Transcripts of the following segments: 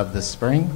of the spring.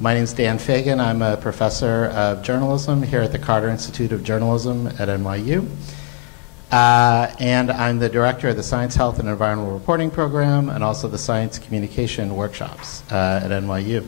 My name is Dan Fagin. I'm a professor of journalism here at the Carter Institute of Journalism at NYU. Uh, and I'm the director of the Science, Health, and Environmental Reporting Program and also the Science Communication Workshops uh, at NYU.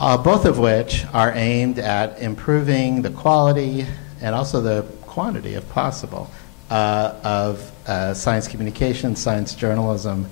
Uh, both of which are aimed at improving the quality and also the quantity, if possible, uh, of uh, science communication, science journalism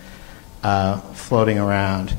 uh, floating around.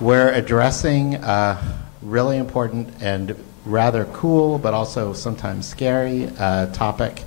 We're addressing a really important and rather cool, but also sometimes scary uh, topic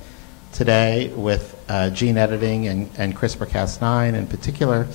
today with uh, gene editing and, and CRISPR-Cas9 in particular.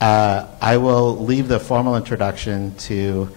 Uh, I will leave the formal introduction to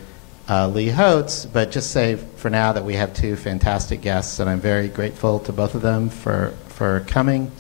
uh, Lee Hotz, but just say for now that we have two fantastic guests, and I'm very grateful to both of them for, for coming,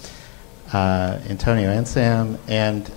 uh, Antonio and Sam. And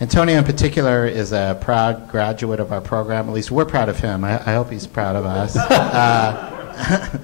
Antonio, in particular, is a proud graduate of our program. At least we're proud of him. I, I hope he's proud of us. uh,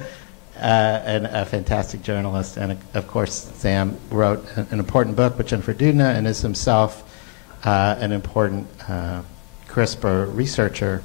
uh, and a fantastic journalist. And of course, Sam wrote an important book with Jennifer Doudna and is himself uh, an important uh, CRISPR researcher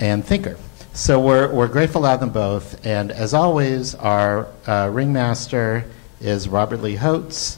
and thinker. So we're, we're grateful to have them both. And as always, our uh, ringmaster is Robert Lee Hotz.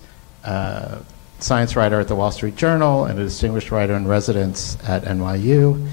Science writer at the Wall Street Journal and a distinguished writer in residence at NYU.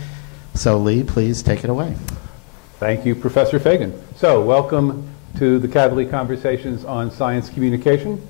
So, Lee, please take it away. Thank you, Professor Fagin. So, welcome to the Kavli Conversations on Science Communication.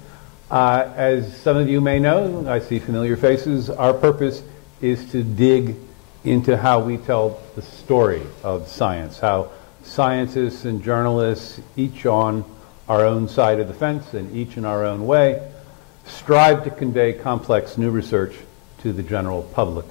Uh, as some of you may know, I see familiar faces. Our purpose is to dig into how we tell the story of science, how scientists and journalists, each on our own side of the fence and each in our own way, strive to convey complex new research to the general public.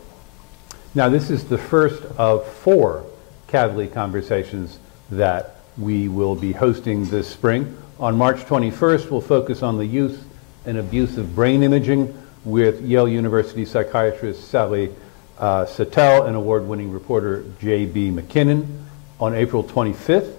Now, this is the first of four Kavli conversations that we will be hosting this spring. On March 21st, we'll focus on the use and abuse of brain imaging with Yale University psychiatrist Sally uh, Satel and award-winning reporter J.B. MacKinnon. On April 25th,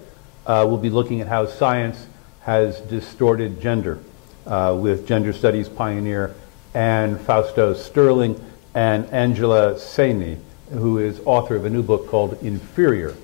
uh, we'll be looking at how science has distorted gender uh, with gender studies pioneer Anne Fausto Sterling and Angela Saini, who is author of a new book called Inferior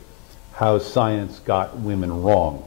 How Science Got Women Wrong.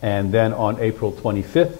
And then on April 25th,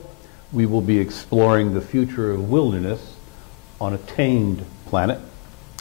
we will be exploring the future of wilderness on a tamed planet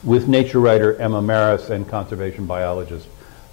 with nature writer Emma Marris and conservation biologist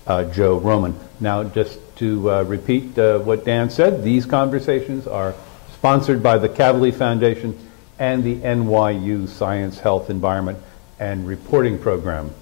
uh, Joe Roman. Now, just to uh, repeat uh, what Dan said, these conversations are sponsored by the Kavli Foundation and the NYU Science, Health, Environment, and Reporting Program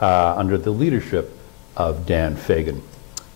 uh, under the leadership of Dan Fagin.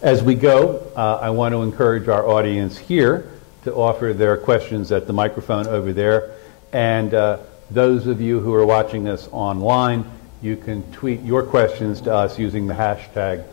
As we go, uh, I want to encourage our audience here to offer their questions at the microphone over there. And uh, those of you who are watching us online, you can tweet your questions to us using the hashtag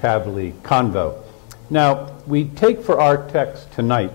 KavliConvo. Now, we take for our text tonight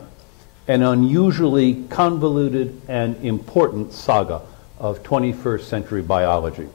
an unusually convoluted and important saga of 21st century biology,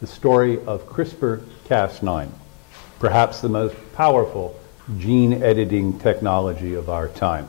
the story of CRISPR-Cas9, perhaps the most powerful gene editing technology of our time.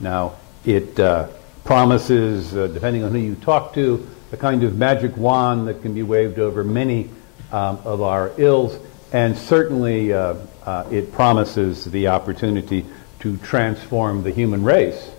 Now, it uh, promises, uh, depending on who you talk to, a kind of magic wand that can be waved over many um, of our ills, and certainly uh, uh it promises the opportunity to transform the human race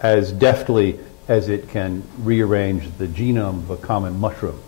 as deftly as it can rearrange the genome of a common mushroom.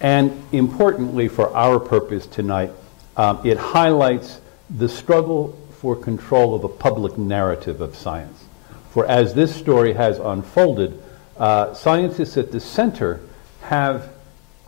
And importantly for our purpose tonight, um, it highlights the struggle for control of a public narrative of science. For as this story has unfolded, uh, scientists at the center have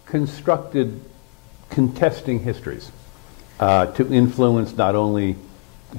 constructed contesting histories uh, to influence not only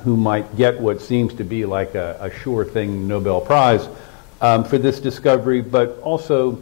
who might get what seems to be like a, a sure thing Nobel Prize um, for this discovery, but also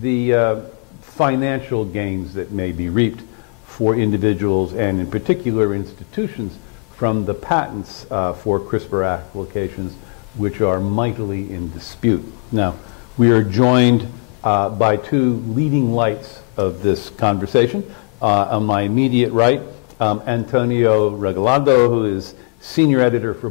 the uh, financial gains that may be reaped for individuals and, in particular, institutions from the patents uh, for CRISPR applications, which are mightily in dispute. Now, we are joined uh, by two leading lights of this conversation. Uh, on my immediate right, um, Antonio Regalado, who is senior editor for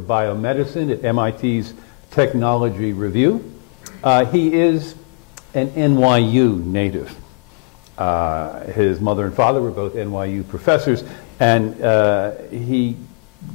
biomedicine at MIT's Technology Review. Uh, he is an NYU native. uh, his mother and father were both NYU professors, and uh, he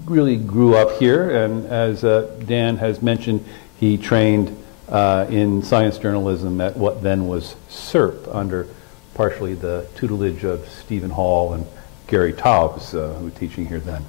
really grew up here. And as uh, Dan has mentioned, he trained uh, in science journalism at what then was SHERP under partially the tutelage of Stephen Hall and Gary Taubes, uh, who were teaching here then.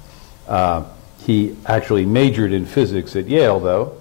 He actually majored in physics at Yale, though,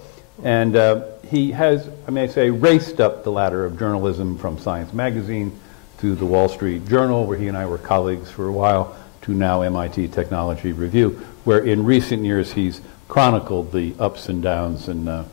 and uh, he has, I may say, raced up the ladder of journalism from Science Magazine to the Wall Street Journal, where he and I were colleagues for a while, to now MIT Technology Review, where in recent years he's chronicled the ups and downs and uh,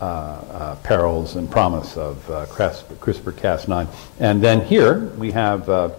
uh, uh, perils and promise of uh, CRISPR-Cas9. And then here we have uh,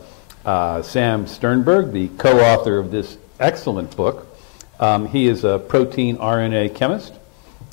uh, Sam Sternberg, the co-author of this excellent book. Um, he is a protein RNA chemist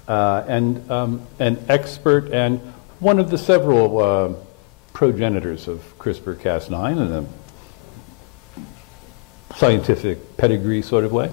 and um, an expert and one of the several progenitors of CRISPR-Cas9 in a scientific pedigree sort of way.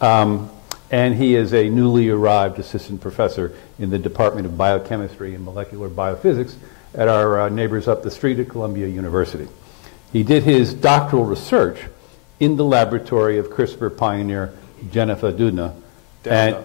Um, and he is a newly arrived assistant professor in the Department of Biochemistry and Molecular Biophysics at our uh, neighbors up the street at Columbia University. He did his doctoral research in the laboratory of CRISPR pioneer Jennifer Doudna. Doudna.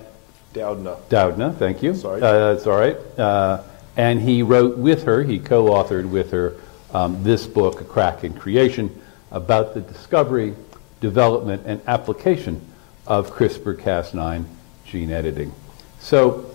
Doudna. Doudna, thank you. Sorry. Uh, that's all right. Uh, and he wrote with her, he co-authored with her um, this book, A Crack in Creation, about the discovery, development, and application of CRISPR-Cas9 gene editing. So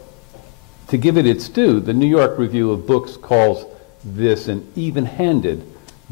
to give it its due, the New York Review of Books calls this an even-handed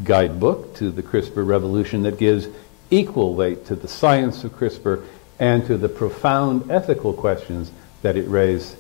guidebook to the CRISPR revolution that gives equal weight to the science of CRISPR and to the profound ethical questions that it raised.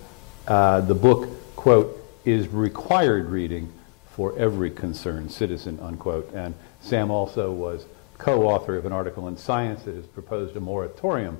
Uh, the book, quote, is required reading for every concerned citizen, unquote. And Sam also was co-author of an article in Science that has proposed a moratorium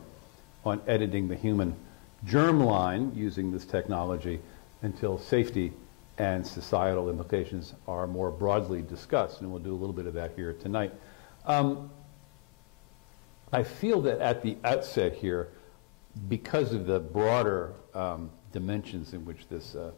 on editing the human germline using this technology until safety and societal implications are more broadly discussed, and we'll do a little bit of that here tonight. Um, I feel that at the outset here, because of the broader um, dimensions in which this uh,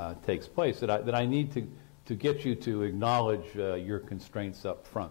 uh, takes place, that I, that I need to, to get you to acknowledge uh, your constraints up front.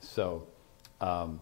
So, um,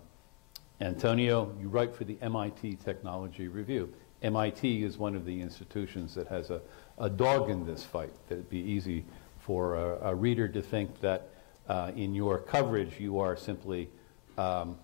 Antonio, you write for the MIT Technology Review. MIT is one of the institutions that has a, a dog in this fight. That it'd be easy for a, a reader to think that uh, in your coverage you are simply um,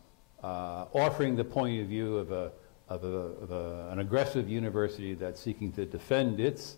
uh, offering the point of view of, a, of, a, of a, an aggressive university that's seeking to defend its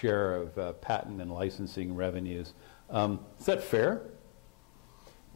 share of uh, patent and licensing revenues. Um, is that fair?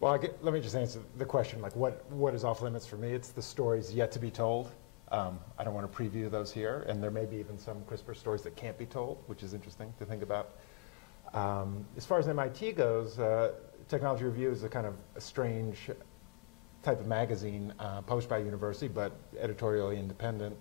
Well, get, let me just answer the question, like what, what is off limits for me? It's the stories yet to be told. Um, I don't want to preview those here, and there may be even some CRISPR stories that can't be told, which is interesting to think about. Um, as far as MIT goes, uh, Technology Review is a kind of a strange type of magazine uh, published by a university, but editorially independent.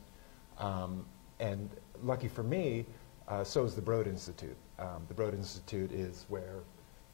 Um, and lucky for me, uh, so is the Broad Institute. Um, the Broad Institute is where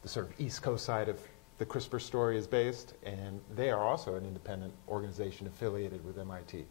the sort of East Coast side of the CRISPR story is based, and they are also an independent organization affiliated with MIT.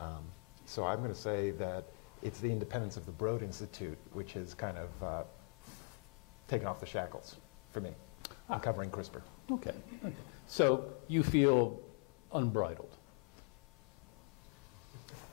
Um, so I'm going to say that it's the independence of the Broad Institute which has kind of uh, taken off the shackles for me ah. covering CRISPR. Okay. okay. So you feel unbridled?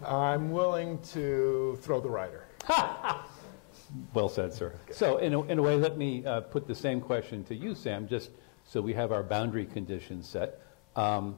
I'm willing to throw the rider. well said, sir. Okay. So in a, in a way, let me uh, put the same question to you, Sam, just so we have our boundary conditions set. Um,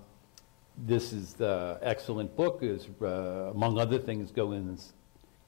this is the excellent book, is uh, among other things go in,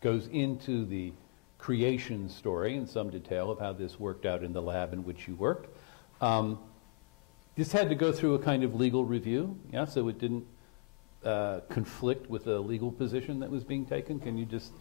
goes into the creation story in some detail of how this worked out in the lab in which you worked. Um, this had to go through a kind of legal review, yeah, so it didn't uh, conflict with a legal position that was being taken. Can you just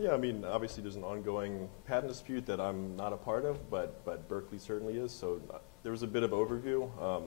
yeah, I mean, obviously there's an ongoing patent dispute that I'm not a part of, but, but Berkeley certainly is. So uh, there was a bit of overview. Um,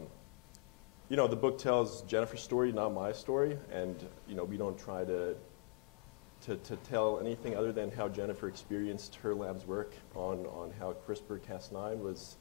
you know, the book tells Jennifer's story, not my story, and you know, we don't try to, to, to tell anything other than how Jennifer experienced her lab's work on, on how CRISPR-Cas9 was,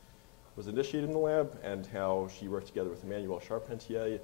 was initiated in the lab and how she worked together with Emmanuelle Charpentier.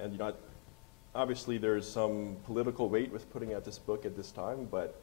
And you know, obviously there's some political weight with putting out this book at this time, but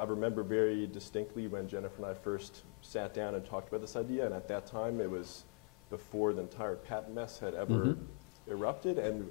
I remember very distinctly when Jennifer and I first sat down and talked about this idea, and at that time it was before the entire patent mess had ever mm-hmm. erupted. And,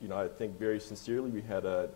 you know, I think very sincerely we had a,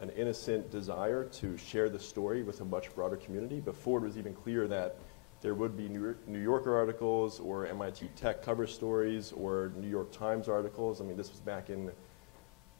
an innocent desire to share the story with a much broader community before it was even clear that there would be New, Yorker articles or MIT Tech cover stories or New York Times articles. I mean, this was back in,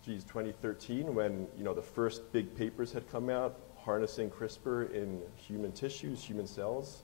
geez, 2013 when, you know, the first big papers had come out harnessing CRISPR in human tissues, human cells.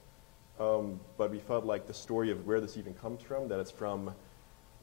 Um, but we felt like the story of where this even comes from, that it's from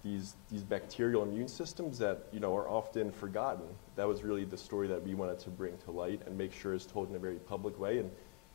these, these bacterial immune systems that you know, are often forgotten. That was really the story that we wanted to bring to light and make sure is told in a very public way and,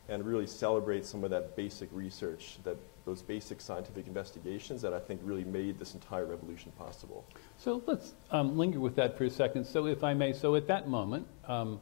and really celebrate some of that basic research, that, those basic scientific investigations that I think really made this entire revolution possible. So let's um, linger with that for a second. So if I may, so at that moment, um,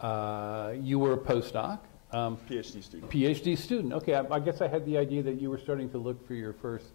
uh, you were a postdoc. Um, PhD student. PhD student. Okay, I, I guess I had the idea that you were starting to look for your first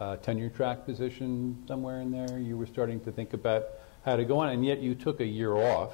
uh, tenure track position somewhere in there. You were starting to think about how to go on, and yet you took a year off,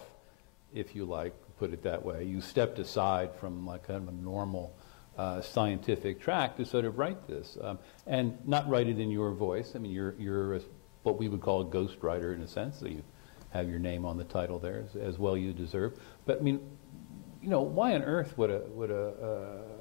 if you like, put it that way. You stepped aside from like kind of a normal uh, scientific track to sort of write this, um, and not write it in your voice. I mean, you're you're a, what we would call a ghostwriter in a sense. So you have your name on the title there as, as well you deserve. But I mean, you know, why on earth would a would a,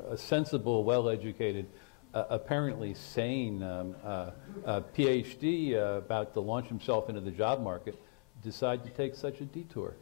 a, a sensible, well-educated, uh, apparently sane um, uh, uh, PhD uh, about to launch himself into the job market decide to take such a detour?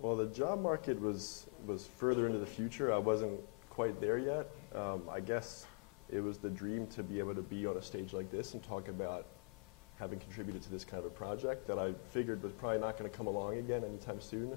Well, the job market was, was further into the future. I wasn't quite there yet. Um, I guess it was the dream to be able to be on a stage like this and talk about having contributed to this kind of a project that I figured was probably not going to come along again anytime soon.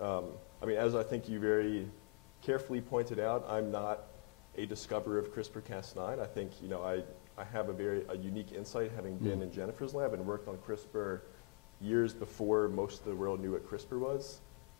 Um, I mean, as I think you very carefully pointed out, I'm not a discoverer of CRISPR-Cas9. I think, you know, I, I have a very a unique insight having been in Jennifer's lab and worked on CRISPR years before most of the world knew what CRISPR was.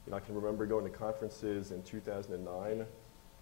You know, I can remember going to conferences in 2009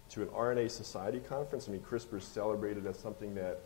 to an RNA Society conference. I mean, CRISPR is celebrated as something that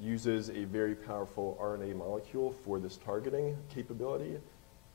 uses a very powerful RNA molecule for this targeting capability.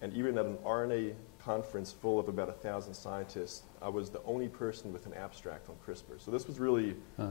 And even at an RNA conference full of about a thousand scientists, I was the only person with an abstract on CRISPR. So this was really Huh.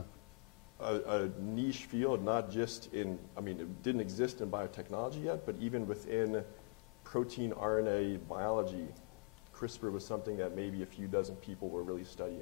a, a niche field, not just in, I mean, it didn't exist in biotechnology yet, but even within protein RNA biology, CRISPR was something that maybe a few dozen people were really studying.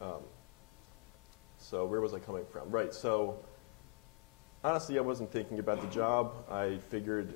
Um, so where was I coming from? Right, so honestly, I wasn't thinking about the job. I figured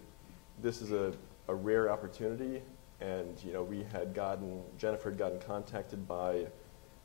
this is a, a rare opportunity, and you know, we had gotten, Jennifer had gotten contacted by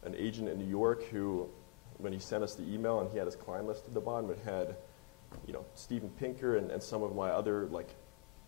an agent in New York who, when he sent us the email and he had his client list at the bottom, it had, you know, Steven Pinker and, and some of my other like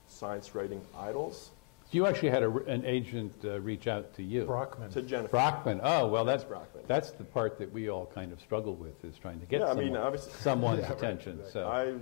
science writing idols You actually had a, an agent uh, reach out to you. Brockman. to Jennifer. Brockman. Oh, well, that's, That's Brockman. that's the part that we all kind of struggle with is trying to get Yeah, I mean, obviously- someone's Yeah, right, attention. So. I,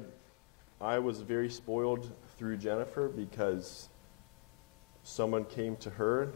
I was very spoiled through Jennifer because someone came to her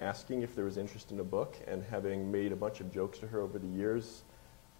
asking if there was interest in a book and having made a bunch of jokes to her over the years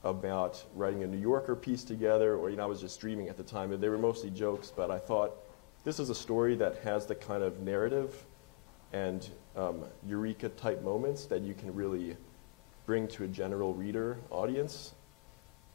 about writing a New Yorker piece together, or, you know, I was just dreaming at the time. and They were mostly jokes, but I thought this is a story that has the kind of narrative and um, eureka type moments that you can really bring to a general reader audience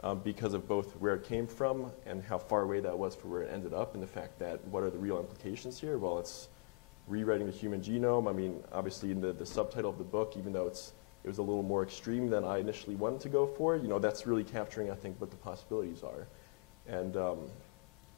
um, because of both where it came from and how far away that was from where it ended up, and the fact that what are the real implications here? Well, it's rewriting the human genome. I mean, obviously, in the, the subtitle of the book, even though it's it was a little more extreme than I initially wanted to go for, you know, that's really capturing, I think, what the possibilities are. And um,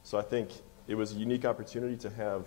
so I think it was a unique opportunity to have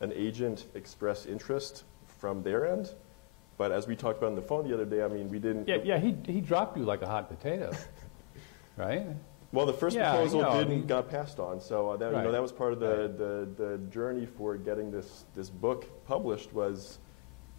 an agent express interest from their end. But as we talked about on the phone the other day, I mean, we didn't. yeah, yeah, he, he dropped you like a hot potato, right? Well, the first Yeah, proposal you know, didn't got passed on, so uh, that you know that was part of the, Right. the, the journey for getting this this book published was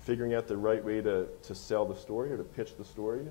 figuring out the right way to, to sell the story or to pitch the story.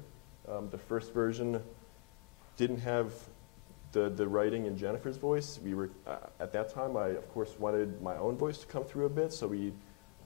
Um, the first version didn't have the, the writing in Jennifer's voice. We were uh, at that time. I of course wanted my own voice to come through a bit, so we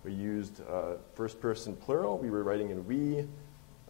we used uh, first person plural. We were writing in we.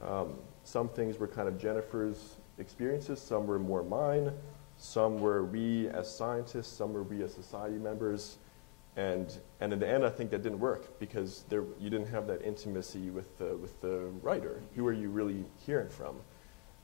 Um, some things were kind of Jennifer's experiences. Some were more mine. Some were we as scientists. Some were we as society members. And and in the end, I think that didn't work because there you didn't have that intimacy with the with the writer. Who are you really hearing from?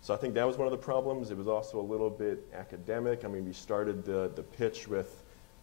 So I think that was one of the problems. It was also a little bit academic. I mean, we started the, the pitch with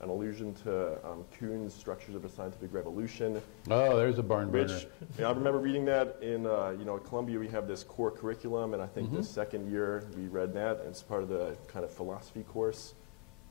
an allusion to um, Kuhn's Structures of a Scientific Revolution, Oh, there's a barn burner. which you know, I remember reading that in, uh, you know, at Columbia we have this core curriculum, and I think the second year we read that, and it's part of the kind of philosophy course.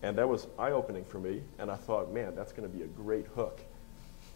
And that was eye-opening for me, and I thought, man, that's going to be a great hook.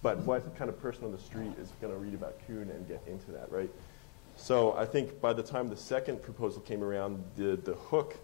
But what kind of person on the street is going to read about Kuhn and get into that, right? So I think by the time the second proposal came around, the, the hook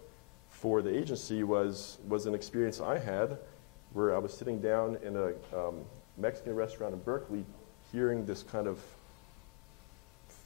for the agency was, was an experience I had where I was sitting down in a um, Mexican restaurant in Berkeley hearing this kind of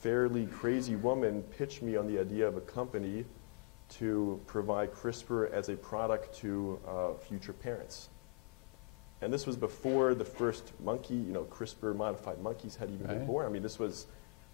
fairly crazy woman pitch me on the idea of a company to provide CRISPR as a product to uh, future parents. And this was before the first monkey, you know, CRISPR modified monkeys had even been born. I mean, this was,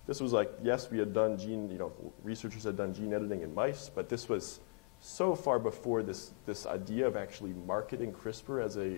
this was like, yes, we had done gene, you know, researchers had done gene editing in mice, but this was so far before this, this idea of actually marketing CRISPR as a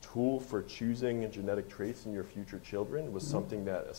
tool for choosing genetic traits in your future children was something that a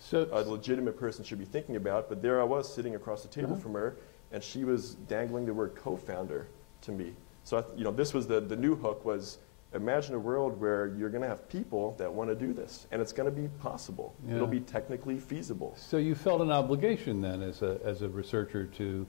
So, a legitimate person should be thinking about. But there I was sitting across the table Uh-huh. from her, and she was dangling the word co-founder to me. So I, th- you know, this was the the new hook was imagine a world where you're going to have people that want to do this, and it's going to be possible. Yeah. It'll be technically feasible. so you felt an obligation then as a, as a researcher to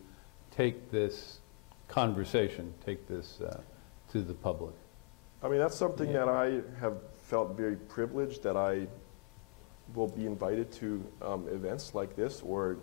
take this conversation, take this uh, to the public. I mean, that's something Yeah. that I have felt very privileged that I will be invited to um, events like this or,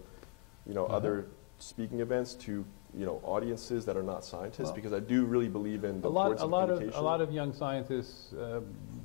you know, Uh-huh. other speaking events to, you know, audiences that are not scientists Well, because I do really believe in the A lot, a of lot of, a lot of young scientists uh,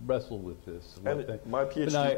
wrestle with this. And my PhD, I-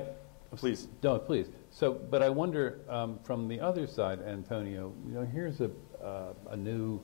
please. No, please. So, but I wonder, um, from the other side, Antonio, you know, here's a, uh, a new,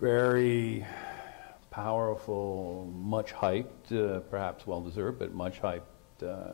very powerful, much hyped, uh, perhaps well-deserved, but much hyped, uh,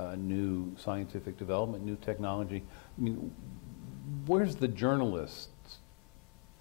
uh, new scientific development, new technology. I mean, where's the journalist's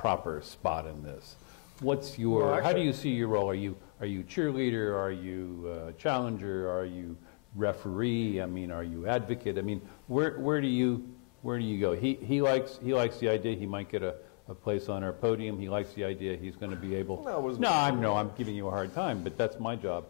proper spot in this? What's your, Well, how do you see your role? Are you, are you cheerleader? Are you uh, challenger? Are you referee? I mean, are you advocate? I mean, where, where do you, where do you go? He, he likes, he likes the idea he might get a, a place on our podium. He likes the idea he's going to be able. No, no, I'm, no, I'm giving you a hard time, but that's my job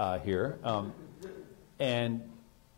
uh, here. Um, and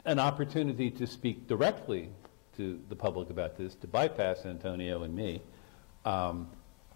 an opportunity to speak directly to the public about this, to bypass Antonio and me. Um,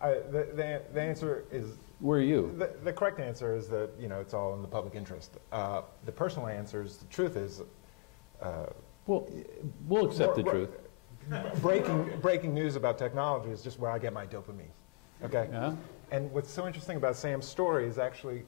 I, the, the, the answer is where are you? The, the correct answer is that you know it's all in the public interest. Uh, the personal answer is the truth is uh, Well, we'll accept the truth. breaking breaking news about technology is just where I get my dopamine. Okay. Yeah. And what's so interesting about Sam's story is actually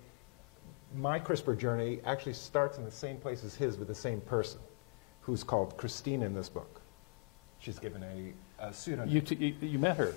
my CRISPR journey actually starts in the same place as his with the same person, who's called Christine in this book. She's given a, a pseudonym. You, t- you, you met her.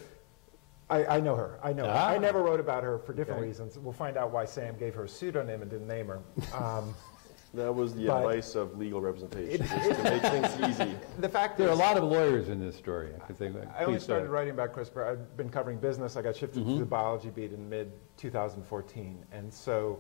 I, I know her. I know her. Ah. I never wrote about her for different Okay. reasons. We'll find out why Sam gave her a pseudonym and didn't name her. Um, That was the advice of legal representation, It- is to make things easy. the fact There are a lot of lawyers in this story. I could think. I only please, started writing about CRISPR. I've been covering business. I got shifted to the biology beat in mid 2014, and so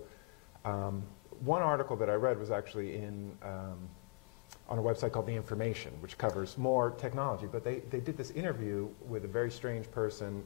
um, one article that I read was actually in um, on a website called The Information, which covers more technology. But they, they did this interview with a very strange person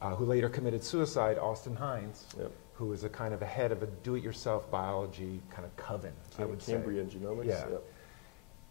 uh, who later committed suicide, Austen Heinz, Yep. who was a kind of a head of a do-it-yourself biology kind of coven, I would say. Cambrian genomics. Yeah. yep.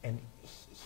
And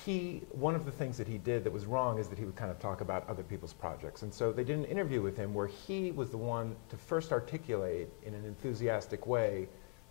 he, one of the things that he did that was wrong is that he would kind of talk about other people's projects. And so they did an interview with him where he was the one to first articulate in an enthusiastic way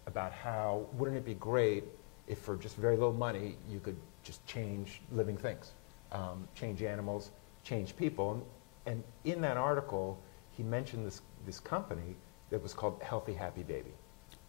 about how wouldn't it be great if for just very little money you could just change living things, um, change animals, change people. And, and in that article, he mentioned this, this company that was called Healthy Happy Baby.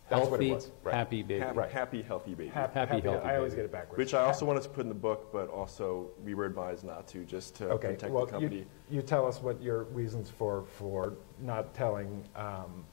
That's healthy, what it was. Right. happy baby. Happy, Right. happy, healthy baby. Hap- Happy, healthy I always baby. get it backwards. Which I also wanted to put in the book, but also we were advised not to, just to Okay, protect well, the company. you, you tell us what your reasons for, for not telling, um,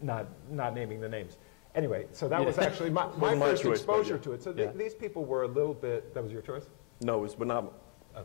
not, not naming the names. Anyway, so that was actually my, my my first choice, exposure yeah. to it. So th- Yeah. these people were a little bit, that was your choice? No, it was, but not.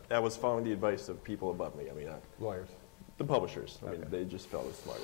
That was following the advice of people above me. I mean, I, Lawyers. the publishers. I mean, they just felt it was smarter.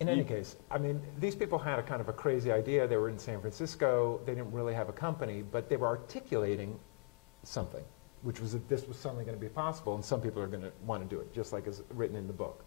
In any case, I mean, these people had a kind of a crazy idea. They were in San Francisco. They didn't really have a company, but they were articulating something. which was that this was suddenly going to be possible, and some people are going to want to do it, just like is written in the book.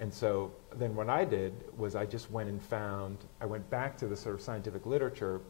And so then what I did was I just went and found, I went back to the sort of scientific literature.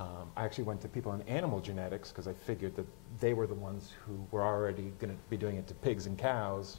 Um, I actually went to people in animal genetics because I figured that they were the ones who were already going to be doing it to pigs and cows.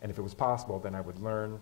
And if it was possible, then I would learn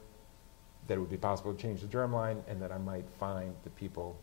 that it would be possible to change the germline and that I might find the people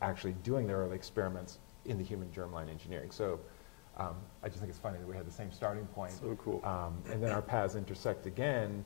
actually doing their early experiments in the human germline engineering. So um, I just think it's funny that we had the same starting point. So cool. Um, and then our paths intersect again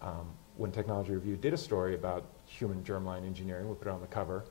um, when Technology Review did a story about human germline engineering. We put it on the cover.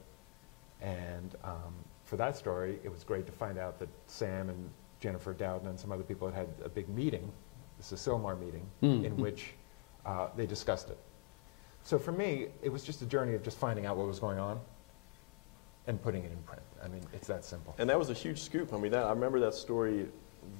And um, for that story, it was great to find out that Sam and Jennifer Doudna and some other people had had a big meeting, This the Silmar meeting, Hmm. in which uh, they discussed it. So for me, it was just a journey of just finding out what was going on and putting it in print. I mean, it's that simple. And that was a huge scoop. I mean, that, I remember that story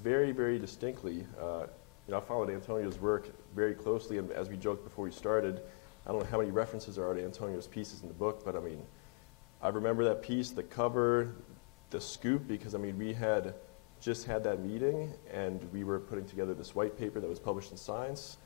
very, very distinctly. Uh, you know, I followed Antonio's work very closely, and as we joked before we started, I don't know how many references there are to Antonio's pieces in the book, but I mean, I remember that piece, the cover, the scoop, because I mean, we had just had that meeting, and we were putting together this white paper that was published in Science.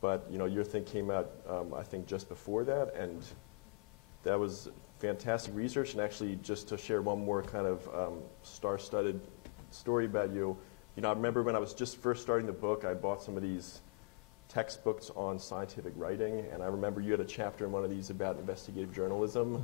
But you know, your thing came out, um, I think, just before that, and that was fantastic research. And actually, just to share one more kind of um, star-studded story about you, you know, I remember when I was just first starting the book, I bought some of these textbooks on scientific writing, and I remember you had a chapter in one of these about investigative journalism.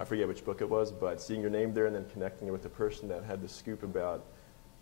I forget which book it was, but seeing your name there and then connecting it with the person that had the scoop about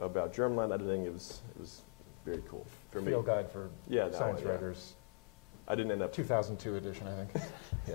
about germline editing, it was it was very cool for me. Field Guide for Yeah, Science one, yeah. Writers, I didn't end up 2002 edition, I think. yeah.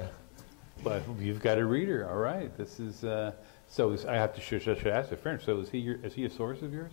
But you've got a reader, all right. This is, uh, so is, I have to, should, should ask a friend, so is he, your, is he a source of yours?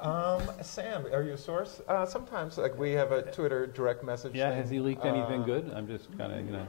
Um, Sam, are you a source? Uh, sometimes, like we have a Twitter direct message. Yeah, thing. has he leaked anything Uh, good? I'm just kind of, you know.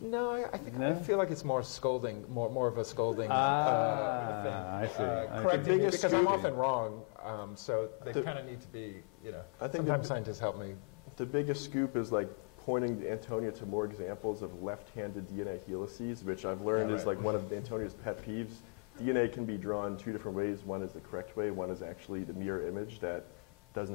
No, I, I think I feel like it's more scolding, more more of a scolding. Ah, uh, thing. I see, Uh, I see. correcting me biggest because I'm often wrong, um, so they The- kind of need to be, you know. I think the- sometimes scientists help me. The biggest scoop is like pointing Antonio to more examples of left-handed DNA helices, which I've learned Yeah, is like one of Antonio's pet peeves. DNA can be drawn two different ways. One is the correct way. One is actually the mirror image that doesn't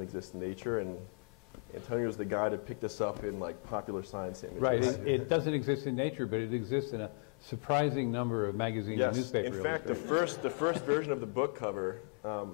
exist in nature. And Antonio's the guy to pick this up in like popular science images. Right, it, it doesn't exist in nature, but it exists in a surprising number of magazine and Yes. newspaper In fact, the first the first version of the book cover, um,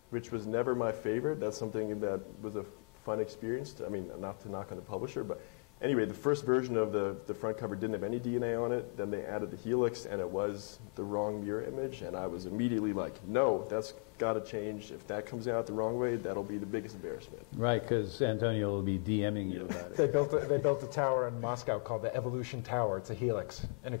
which was never my favorite. That's something that was a fun experience. To, I mean, not to knock on the publisher, but anyway, the first version of the the front cover didn't have any DNA on it. Then they added the helix, and it was the wrong mirror image. And I was immediately like, no, that's got to change. If that comes out the wrong way, that'll be the biggest embarrassment. Right, because Antonio will be DMing you about it. They built a, they built a tower in Moscow called the Evolution Tower. It's a helix, and it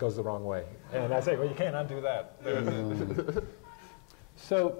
goes the wrong way. And I say, well, you can't undo that. Mm. So,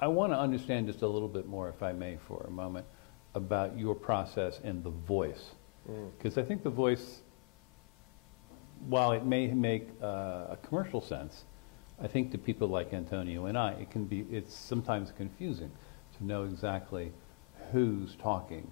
I want to understand just a little bit more, if I may, for a moment, about your process and the voice. Because I think the voice, while it may make uh, a commercial sense, I think to people like Antonio and I, it can be, it's sometimes confusing to know exactly who's talking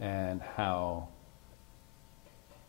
and how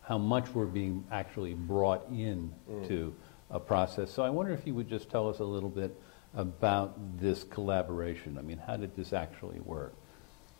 how much we're being actually brought in to a process. So I wonder if you would just tell us a little bit about this collaboration. I mean, how did this actually work?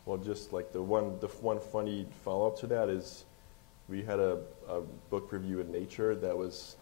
Well, just like the one, the one funny follow-up to that is, we had a, a book review in Nature that was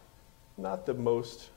not the most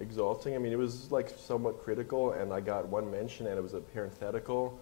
exalting. I mean, it was like somewhat critical, and I got one mention, and it was a parenthetical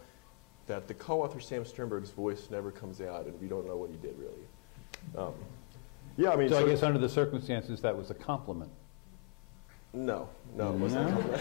that the co-author Sam Sternberg's voice never comes out, and we don't know what he did really. Um, yeah, I mean, So I guess under the circumstances, that was a compliment. no, no, it wasn't. No?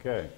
Okay.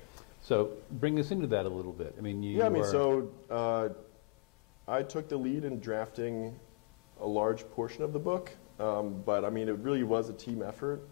So bring us into that a little bit. I mean, you Yeah, I mean, so uh, I took the lead in drafting a large portion of the book, um, but I mean, it really was a team effort.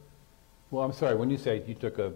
Well, I'm sorry, when you say you took a,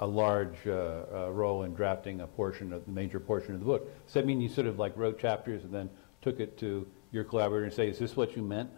a large uh, uh, role in drafting a portion of, the major portion of the book, does that mean you sort of like wrote chapters and then took it to your collaborator and say, is this what you meant?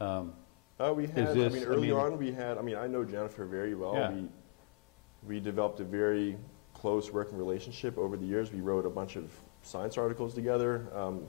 Um, Uh, we had, I this- mean, I early mean- on, we had, I mean, I know Jennifer very well. Yeah. We, we developed a very close working relationship over the years. We wrote a bunch of science articles together. Um,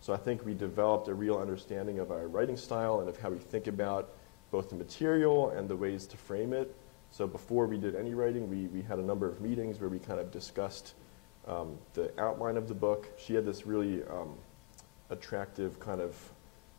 so I think we developed a real understanding of our writing style and of how we think about both the material and the ways to frame it. So before we did any writing, we, we had a number of meetings where we kind of discussed um, the outline of the book. She had this really um, attractive kind of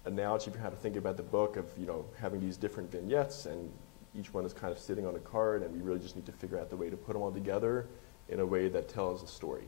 analogy for how to think about the book of you know having these different vignettes and each one is kind of sitting on a card and we really just need to figure out the way to put them all together in a way that tells a story.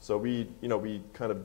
So we you know we kind of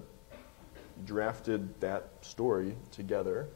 drafted that story together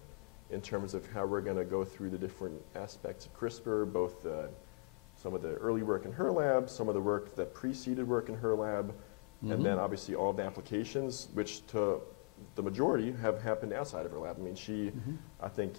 in terms of how we're going to go through the different aspects of CRISPR, both uh, some of the early work in her lab, some of the work that preceded work in her lab, and then obviously all the applications, which to the majority have happened outside of her lab. I mean, she, I think,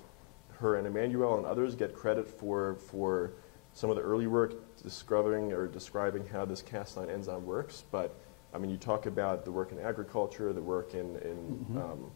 her and Emmanuelle and others get credit for for some of the early work discovering or describing how this Cas9 enzyme works. But I mean, you talk about the work in agriculture, the work in in um,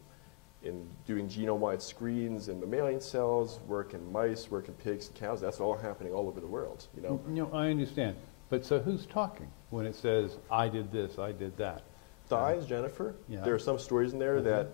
in doing genome-wide screens in mammalian cells, work in mice, work in pigs and cows. That's all happening all over the world. You know. You know, I understand. But so who's talking when it says, I did this, I did that? Di is Jennifer. Yeah. There are some stories in there Mhm. that,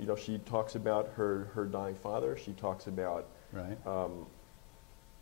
you know, she talks about her, her dying father. She talks about, Right? um,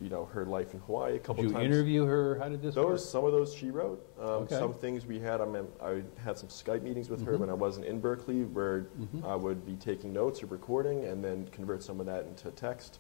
you know, her life in Hawaii a couple Did you times. interview her? How did this work? Those, some of those she wrote. Um, Okay. Some things we had, I, mean, I had some Skype meetings with her Mhm. when I wasn't in Berkeley where Mhm. I would be taking notes or recording and then convert some of that into text.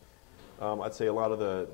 Um, I'd say a lot of the,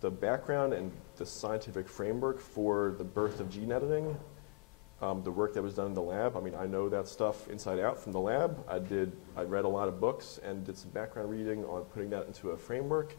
the background and the scientific framework for the birth of gene editing, um, the work that was done in the lab. I mean, I know that stuff inside out from the lab. I did. I read a lot of books and did some background reading on putting that into a framework,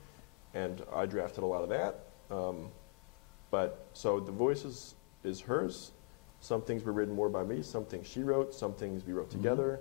and I drafted a lot of that. Um, but so the voice is, is hers. Some things were written more by me. Some things she wrote. Some things we wrote Mhm. together.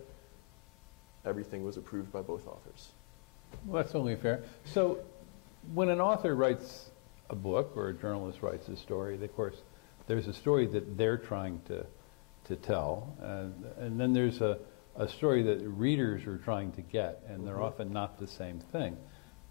Everything was approved by both authors. Well, that's only fair. So, when an author writes a book or a journalist writes a story, of course, there's a story that they're trying to, to tell, and, and then there's a, a story that readers are trying to get, and they're Mhm. often not the same thing.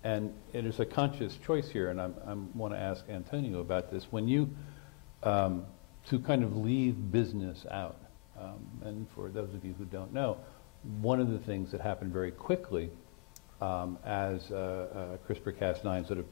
And it is a conscious choice here, and I want to ask Antonio about this. When you, um, to kind of leave business out, um, and for those of you who don't know, one of the things that happened very quickly um, as uh, uh, CRISPR-Cas9 sort of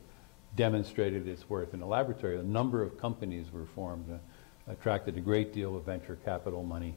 demonstrated its worth in a laboratory, a number of companies were formed, uh, attracted a great deal of venture capital money.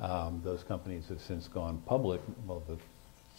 Um, those companies have since gone public, well, the,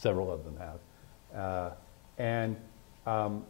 several of them have. Uh, and um,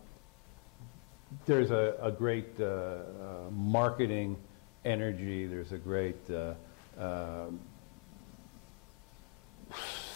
there's a, a great uh, uh, marketing energy, there's a great uh, um,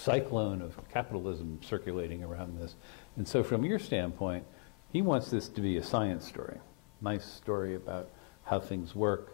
cyclone of capitalism circulating around this. And so, from your standpoint, he wants this to be a science story, nice story about how things work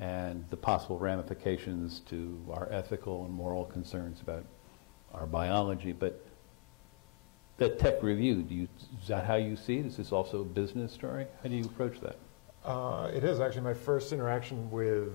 and the possible ramifications to our ethical and moral concerns about our biology. But that tech review, do you, is that how you see it? Is this also a business story? How do you approach that? Uh, it is actually my first interaction with,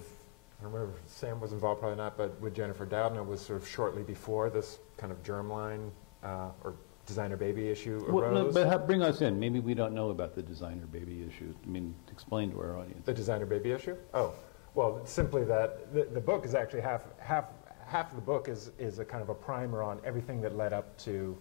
I don't remember if Sam was involved, probably not, but with Jennifer Doudna was sort of shortly before this kind of germline uh, or designer baby issue Well, no, arose. but ha- bring us in. Maybe we don't know about the designer baby issue. I mean, explain to our audience. The designer baby issue? Oh, well, simply that the, the book is actually half, half, half of the book is, is a kind of a primer on everything that led up to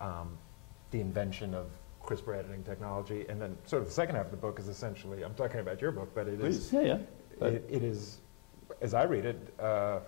um, the invention of CRISPR editing technology. And then sort of the second half of the book is essentially, I'm talking about your book, but it is, Please. Yeah, yeah. But- it, it is, as I read it, uh,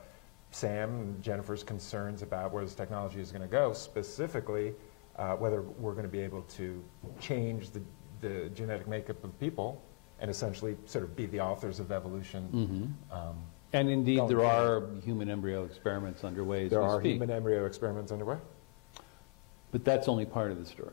Sam and Jennifer's concerns about where this technology is going to go, specifically uh, whether we're going to be able to change the, the genetic makeup of people and essentially sort of be the authors of evolution. Mhm. Um, And indeed, there are human embryo experiments underway there are speak. human embryo experiments underway. But that's only part of the story.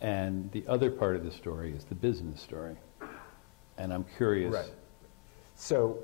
And the other part of the story is the business story. And I'm curious. Right. So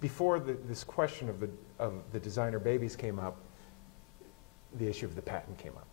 before the, this question of the, of the designer babies came up, the issue of the patent came up.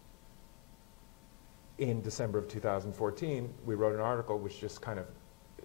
In December of 2014, we wrote an article which just kind of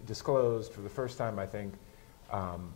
disclosed for the first time, I think, um,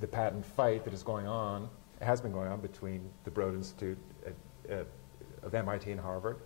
the patent fight that is going on, has been going on between the Broad Institute at, at, of MIT and Harvard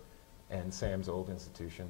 and Sam's old institution,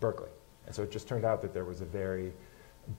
Berkeley. And so it just turned out that there was a very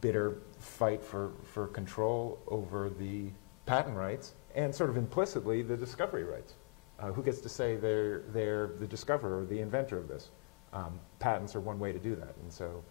bitter fight for, for control over the patent rights and sort of implicitly the discovery rights. Uh, who gets to say they're, they're the discoverer or the inventor of this? Um, patents are one way to do that. And so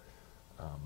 um,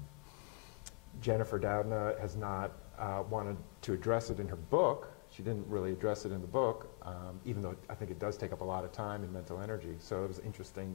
Jennifer Doudna has not uh, wanted to address it in her book. She didn't really address it in the book, um, even though I think it does take up a lot of time and mental energy. So it was interesting.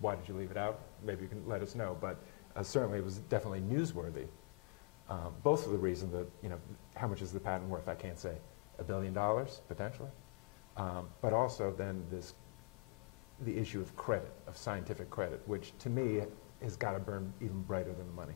Why did you leave it out? Maybe you can let us know. But uh, certainly it was definitely newsworthy. Um, both for the reason that, you know, how much is the patent worth? I can't say. A billion dollars, potentially. Um, but also then this, the issue of credit, of scientific credit, which to me has got to burn even brighter than the money.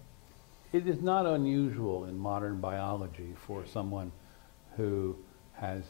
It is not unusual in modern biology for someone who has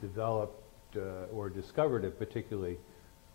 developed uh, or discovered a particularly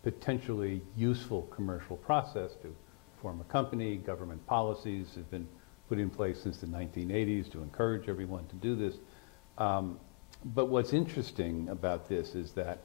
potentially useful commercial process to form a company. Government policies have been put in place since the 1980s to encourage everyone to do this. Um, but what's interesting about this is that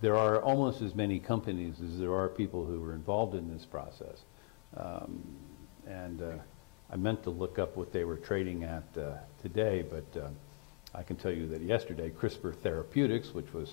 there are almost as many companies as there are people who are involved in this process. Um, and uh, I meant to look up what they were trading at uh, today, but uh, I can tell you that yesterday, CRISPR Therapeutics, which was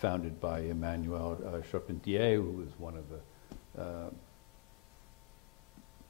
founded by Emmanuelle uh, Charpentier, who was one of the uh,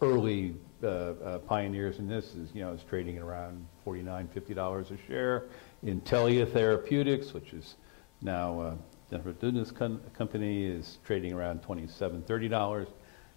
early uh, uh, pioneers in this, is you know is trading at around $49, $50 a share. Intellia Therapeutics, which is now uh, Doudna's com- company, is trading around 27 30 dollars.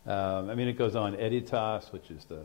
Um, I mean, it goes on. Editas, which is the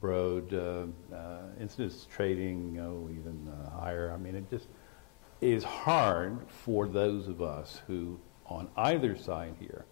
Broad uh, uh, trading, you know, even uh, higher. I mean, it just is hard for those of us who, on either side here,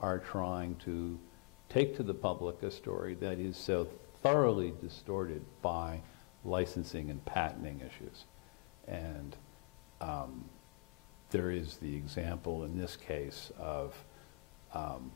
are trying to take to the public a story that is so thoroughly distorted by licensing and patenting issues. And um, there is the example in this case of um,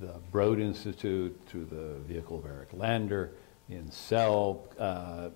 the Broad Institute, through the vehicle of Eric Lander in Cell, uh,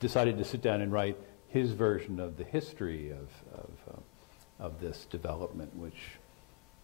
decided to sit down and write his version of the history of, of, uh, of this development, which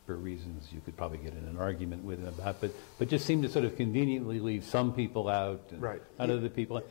for reasons you could probably get in an argument with him about, but, but just seemed to sort of conveniently leave some people out and Right. other people.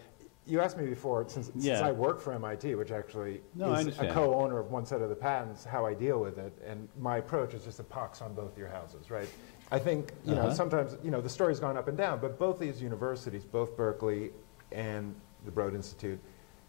You asked me before, since, since Yeah. I work for MIT, which actually No, is a co-owner of one set of the patents, how I deal with it, and my approach is just a pox on both your houses, right? I think, you know, Uh-huh. sometimes, you know, the story's gone up and down, but both these universities, both Berkeley and the Broad Institute,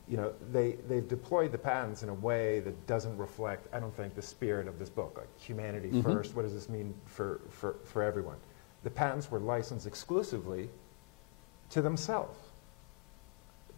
you know, they, they've deployed the patents in a way that doesn't reflect, I don't think, the spirit of this book, like humanity Mm-hmm. first, what does this mean for, for, for everyone? The patents were licensed exclusively to themselves.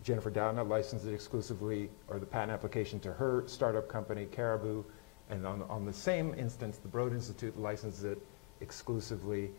Jennifer Doudna licensed it exclusively, or the patent application to her startup company, Caribou, and on, on the same instance, the Broad Institute licensed it exclusively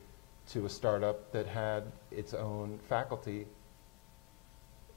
to a startup that had its own faculty,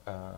uh,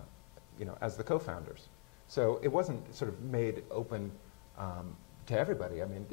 you know, as the co-founders. So it wasn't sort of made open um, to everybody. I mean,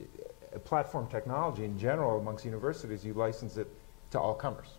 platform technology in general amongst universities, you license it to all comers.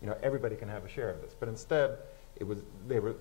You know, everybody can have a share of this. But instead, it was they were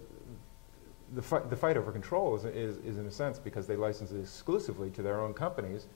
the fight, the fight over control is, is, is in a sense because they license it exclusively to their own companies,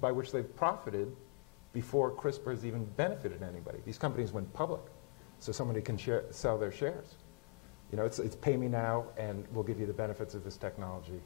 by which they've profited before CRISPR has even benefited anybody. These companies went public, so somebody can share, sell their shares. You know, it's, it's pay me now, and we'll give you the benefits of this technology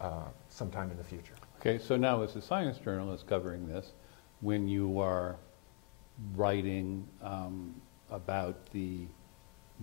uh, sometime in the future. Okay, so now as a science journalist covering this, when you are writing um, about the,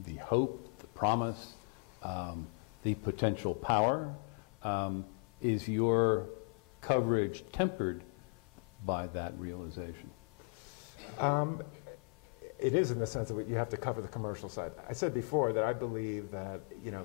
the hope, the promise, um, the potential power, um, is your coverage tempered by that realization? Um, it is in the sense that you have to cover the commercial side. I said before that I believe that you know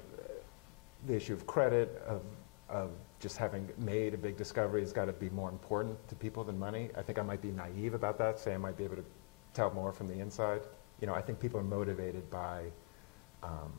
the issue of credit of of just having made a big discovery has got to be more important to people than money. I think I might be naive about that. Say I might be able to tell more from the inside. You know, I think people are motivated by um,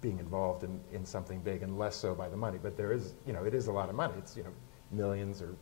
being involved in, in something big and less so by the money. But there is, you know, it is a lot of money. It's you know millions or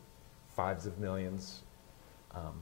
fives of millions um,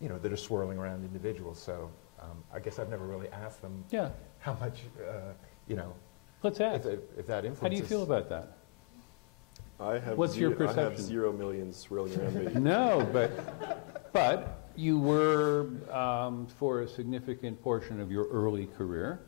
you know, that are swirling around individuals. So um, I guess I've never really asked them Yeah, how much, uh, you know, let's ask. if, if that influences. How do you feel about that? I have What's your zero, I have perception? zero millions swirling around me. No, but, but you were, um, for a significant portion of your early career,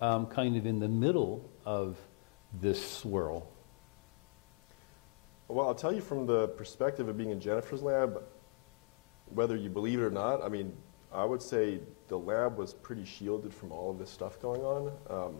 um, kind of in the middle of this swirl. Well, I'll tell you from the perspective of being in Jennifer's lab, whether you believe it or not, I mean, I would say the lab was pretty shielded from all of this stuff going on. Um,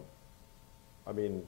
I mean,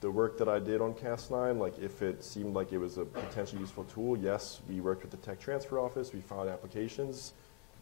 the work that I did on Cas9, like if it seemed like it was a potentially useful tool, yes, we worked with the tech transfer office, we filed applications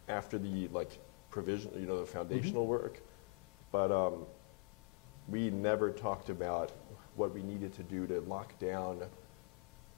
after the like provision, you know, the foundational work, but um, we never talked about what we needed to do to lock down.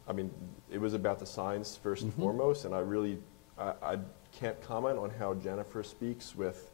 I mean, it was about the science 1st and foremost, and I really, I, I can't comment on how Jennifer speaks with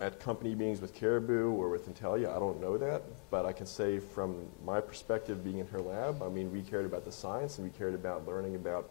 at company meetings with Caribou or with Intellia, I don't know that, but I can say from my perspective being in her lab, I mean, we cared about the science and we cared about learning about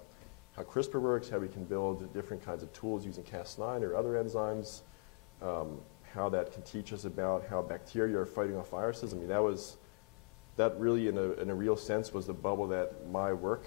how CRISPR works, how we can build different kinds of tools using Cas9 or other enzymes, um, how that can teach us about how bacteria are fighting off viruses. I mean, that was, that really in a, in a real sense was the bubble that my work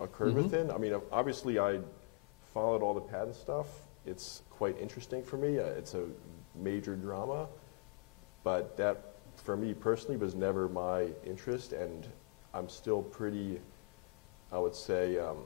occurred within. I mean, obviously I followed all the patent stuff. It's quite interesting for me. Uh, it's a major drama, but that, for me personally, was never my interest, and I'm still pretty, I would say, um,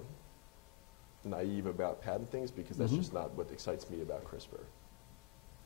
naive about patent things because that's just not what excites me about CRISPR.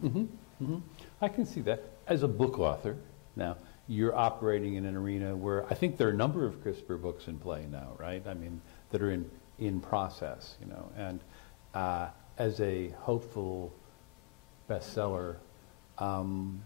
Mm -hmm. Mm-hmm. I can see that. As a book author, now, you're operating in an arena where I think there are a number of CRISPR books in play now, right? I mean, that are in, in process, you know. And uh, as a hopeful bestseller, um,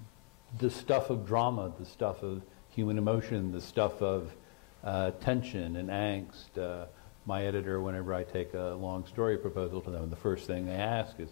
the stuff of drama, the stuff of human emotion, the stuff of uh, tension and angst. Uh, my editor, whenever I take a long story proposal to them, the first thing they ask is,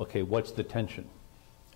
okay, what's the tension?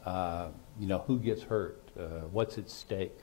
Uh, you know, who gets hurt? Uh, what's at stake?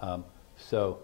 Um, so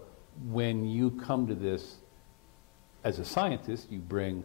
when you come to this as a scientist, you bring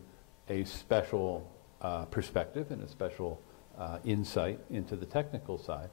a special uh, perspective and a special uh, insight into the technical side.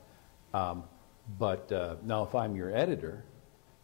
Um, but uh, now, if I'm your editor,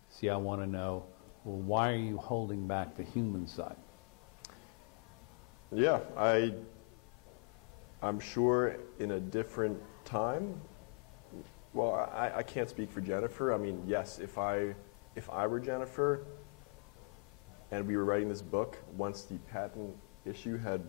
see, I want to know, well, why are you holding back the human side? Yeah, I, I'm sure in a different time. Well, I, I can't speak for Jennifer. I mean, yes, if I, if I were Jennifer, and we were writing this book, once the patent issue had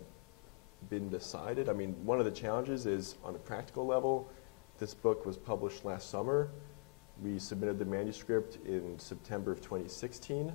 been decided, I mean, one of the challenges is on a practical level. This book was published last summer. We submitted the manuscript in September of 2016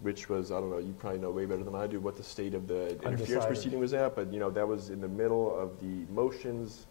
which was, I don't know, you probably know way better than I do what the state of the interference proceeding was at, but you know, that was in the middle of the motions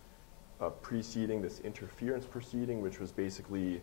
uh, preceding this interference proceeding, which was basically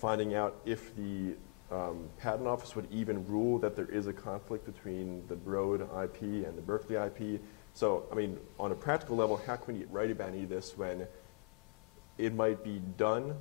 finding out if the um, patent office would even rule that there is a conflict between the Broad IP and the Berkeley IP. So, I mean, on a practical level, how can we write about any of this when it might be done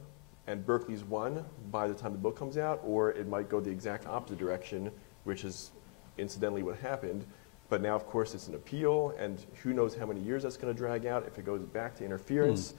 and Berkeley's won by the time the book comes out, or it might go the exact opposite direction, which is incidentally what happened. But now, of course, it's an appeal, and who knows how many years that's going to drag out. If it goes back to interference, hmm.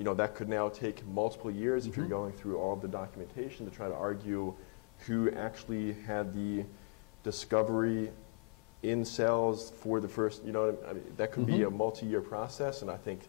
you know, that could now take multiple years if you're mm-hmm. going through all of the documentation to try to argue who actually had the discovery in cells for the first, you know, I I mean, that could be mm-hmm. a multi-year process, and I think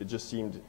it just seemed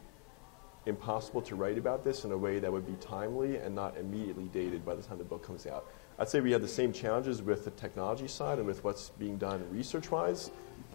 impossible to write about this in a way that would be timely and not immediately dated by the time the book comes out. I'd say we had the same challenges with the technology side and with what's being done research-wise.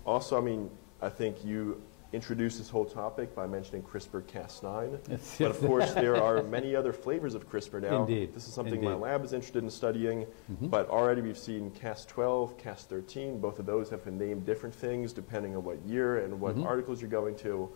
Also, I mean, I think you introduced this whole topic by mentioning CRISPR-Cas9. Yes. but of course, there are many other flavors of CRISPR now. Indeed. This is something my lab is interested in studying. But already we've seen Cas12, Cas13. Both of those have been named different things depending on what year and what articles you're going to.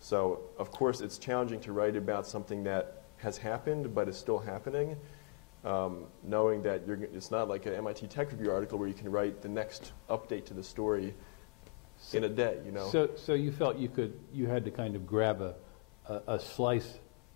So, of course, it's challenging to write about something that has happened but is still happening, um, knowing that you're, it's not like an MIT Tech Review article where you can write the next update to the story in a day, you know? So, so you felt you could, you had to kind of grab a, a, a slice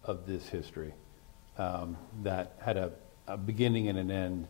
of this history um, that had a, a beginning and an end,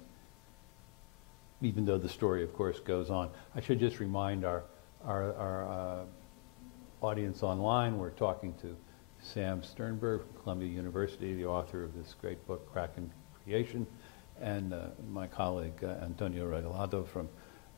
even though the story, of course, goes on. I should just remind our, our, our uh, audience online, we're talking to Sam Sternberg from Columbia University, the author of this great book, Crack in Creation, and uh, my colleague uh, Antonio Regalado from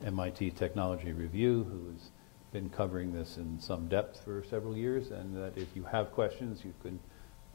MIT Technology Review, who has been covering this in some depth for several years, and that if you have questions, you can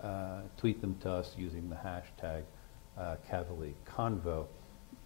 uh, tweet them to us using the hashtag uh, Kavli Convo.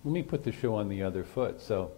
Let me put the show on the other foot. So,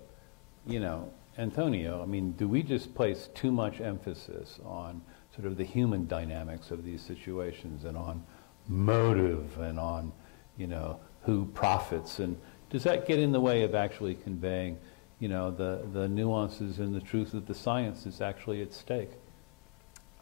you know, Antonio, I mean, do we just place too much emphasis on sort of the human dynamics of these situations and on motive and on, you know, who profits. And does that get in the way of actually conveying, you know, the, the nuances and the truth of the science is actually at stake?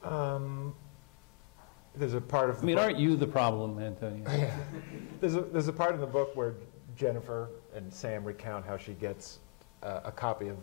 Um, there's a part of I the mean, book- aren't you the problem, Antonio? There's a, there's a part in the book where Jennifer and Sam recount how she gets uh, a copy of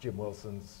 Jim Wilson's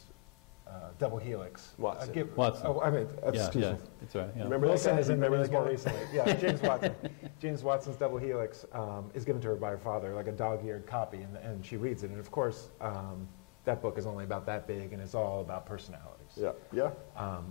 uh, Double Helix. Watson. Uh, give- Watson. Oh, I mean, Yeah, excuse yeah, me. that's right, yeah. Remember that guy? is in the Remember news that more guy? recently. Yeah, James Watson. James Watson's Double Helix um, is given to her by her father, like a dog-eared copy, and, and she reads it. And of course, um, that book is only about that big, and it's all about personalities. Yeah, yeah. Um,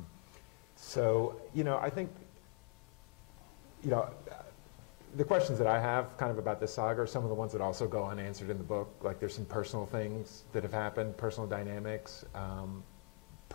so, you know, I think, you know, the questions that I have kind of about this saga are some of the ones that also go unanswered in the book. Like there's some personal things that have happened, personal dynamics, um,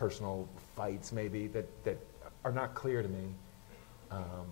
personal fights maybe that, that are not clear to me, um,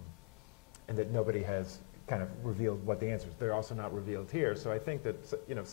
and that nobody has kind of revealed what the answers. They're also not revealed here. So I think that, you know,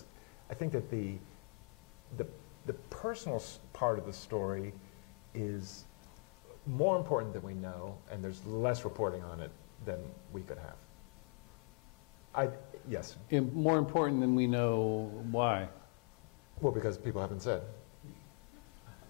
I think that the, the, the personal part of the story is more important than we know, and there's less reporting on it than we could have. I, yes, More important than we know why. well, because people haven't said.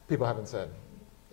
People haven't said.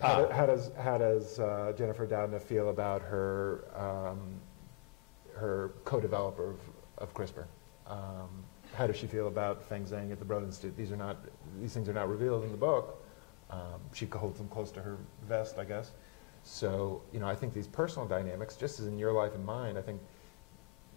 How, Ah. do- how does, how does uh, Jennifer Doudna feel about her, um, her co-developer of, of CRISPR? Um, how does she feel about Feng Zhang at the Broad Institute? These are not, these things are not revealed in the book. Um, she holds them close to her vest, I guess. So, you know, I think these personal dynamics, just as in your life and mine, I think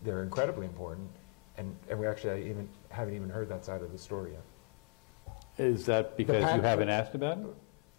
they're incredibly important. And, and we actually even, haven't even heard that side of the story yet. Is that because you haven't asked about it?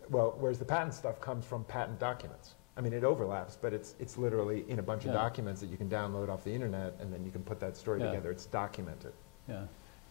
Well, whereas the patent stuff comes from patent documents. I mean, it overlaps, but it's, it's literally in a bunch of documents that you can download off the internet, and then you can put that story Yeah. together. It's documented. Yeah.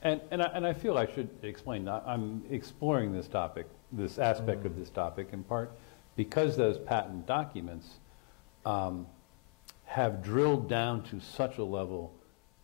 And, and, I, and I feel I should explain, I'm exploring this topic, this aspect of this topic in part because those patent documents um, have drilled down to such a level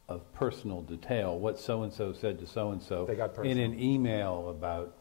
of personal detail, what so-and-so said to so-and-so in an email about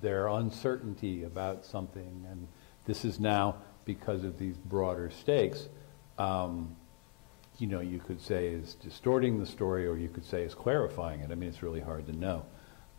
their uncertainty about something, and this is now because of these broader stakes. Um, you know, you could say is distorting the story, or you could say is clarifying it. I mean, it's really hard to know.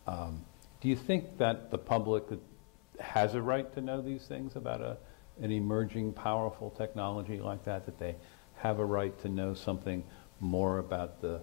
Um, do you think that the public has a right to know these things about a, an emerging, powerful technology like that? That they have a right to know something more about the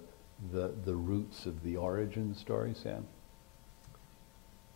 the, the roots of the origin story, Sam?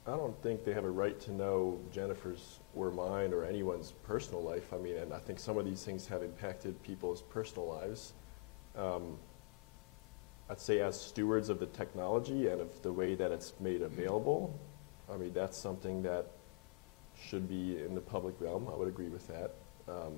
I don't think they have a right to know Jennifer's or mine or anyone's personal life. I mean, and I think some of these things have impacted people's personal lives. Um, I'd say as stewards of the technology and of the way that it's made available, I mean, that's something that should be in the public realm. I would agree with that. Um,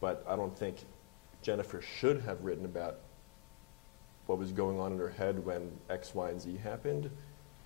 but I don't think Jennifer should have written about what was going on in her head when X, Y, and Z happened.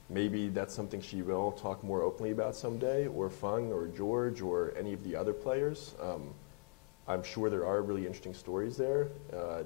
Maybe that's something she will talk more openly about someday, or Feng, or George, or any of the other players. Um, I'm sure there are really interesting stories there. Uh,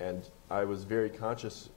and I was very conscious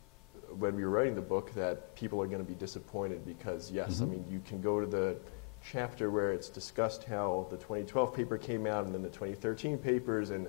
when we were writing the book that people are going to be disappointed because, yes, I Mhm. mean, you can go to the chapter where it's discussed how the 2012 paper came out and then the 2013 papers, and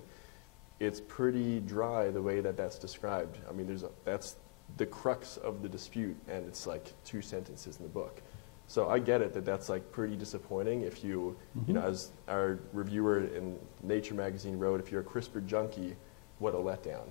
it's pretty dry the way that that's described. I mean, there's a, that's the crux of the dispute, and it's like two sentences in the book. So I get it that that's like pretty disappointing if you, you know, Mhm. as our reviewer in Nature magazine wrote, if you're a CRISPR junkie, what a letdown.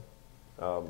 Um,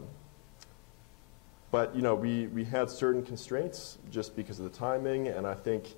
but you know, we, we had certain constraints just because of the timing, and I think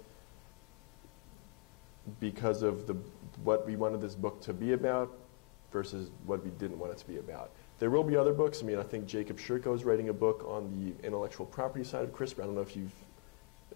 because of the what we wanted this book to be about versus what we didn't want it to be about. There will be other books. I mean, I think Jacob Sherkow is writing a book on the intellectual property side of CRISPR. I don't know if you've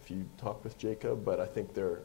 if you talked with Jacob, but I think there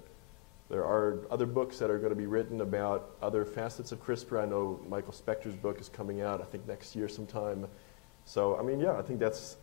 there are other books that are going to be written about other facets of CRISPR. I know Michael Specter's book is coming out. I think next year sometime. So I mean, yeah, I think that's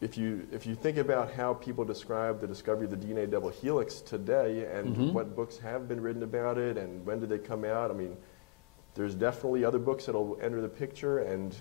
if you if you think about how people describe the discovery of the DNA double helix today and Mhm. what books have been written about it and when did they come out, I mean, there's definitely other books that'll enter the picture and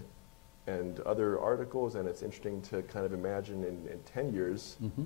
and other articles, and it's interesting to kind of imagine in, in 10 years Mm-hmm.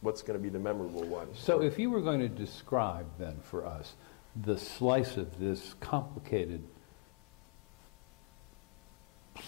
what's going to be the memorable one. So if you were going to describe then for us the slice of this complicated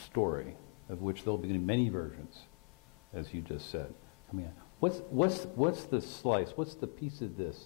story, of which there'll be many versions, as you just said, coming out, what's, what's, what's the slice, what's the piece of this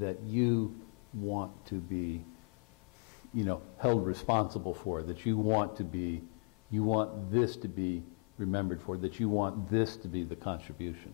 that you want to be, you know, held responsible for, that you want to be, you want this to be remembered for, that you want this to be the contribution?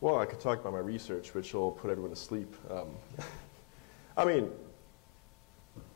Well, I could talk about my research, which will put everyone to sleep. Um, I mean,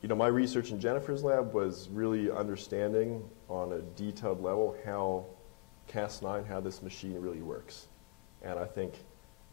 you know, my research in Jennifer's lab was really understanding on a detailed level how Cas9, how this machine really works. And I think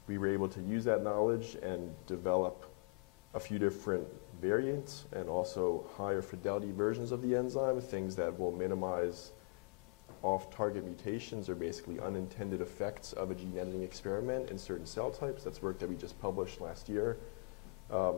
we were able to use that knowledge and develop a few different variants and also higher fidelity versions of the enzyme, things that will minimize off-target mutations or basically unintended effects of a gene editing experiment in certain cell types. That's work that we just published last year. Um,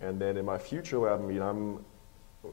and then in my future lab, I mean, I'm,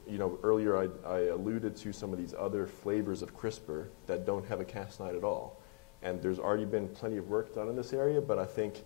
you know, earlier I, I alluded to some of these other flavors of CRISPR that don't have a Cas9 at all. And there's already been plenty of work done in this area, but I think,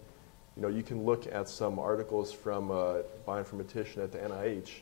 you know, you can look at some articles from a bioinformatician at the NIH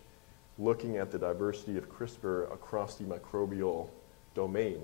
looking at the diversity of CRISPR across the microbial domain,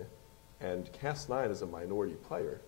and Cas9 is a minority player.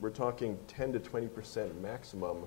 We're talking 10 to 20% maximum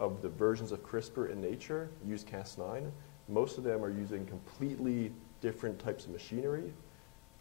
of the versions of CRISPR in nature use Cas9. Most of them are using completely different types of machinery.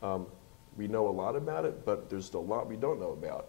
Um, we know a lot about it, but there's a lot we don't know about.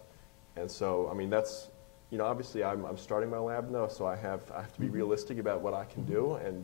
And so, I mean, that's, you know, obviously I'm, I'm starting my lab now, so I have, I have to be Mm-hmm. realistic about what I can do and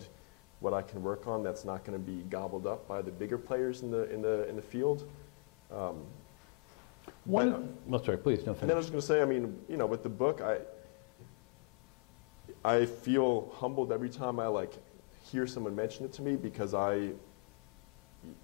what I can work on that's not going to be gobbled up by the bigger players in the, in the, in the field. Um, One, But- well, sorry, please, don't and then I finish. was going to say, I mean, you know, with the book, I I feel humbled every time I like hear someone mention it to me because I, you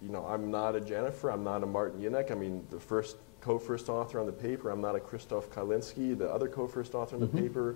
know, I'm not a Jennifer, I'm not a Martin Jinek. I mean, the first co-first author on the paper, I'm not a Krzysztof Chylinski, the other co-first author on the mm-hmm. paper,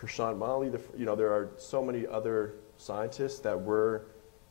Prashant Mali. The, you know, there are so many other scientists that were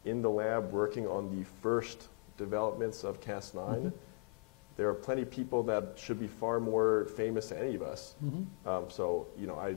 in the lab working on the first developments of Cas9 mm-hmm. there are plenty of people that should be far more famous than any of us. Mm-hmm. Um, so, you know, I,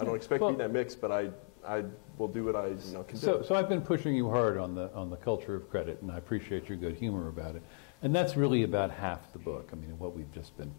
I don't expect to be in that mix, but I, I will do what I, you know, can So, do. so I've been pushing you hard on the, on the culture of credit, and I appreciate your good humor about it. And that's really about half the book, I mean, what we've just been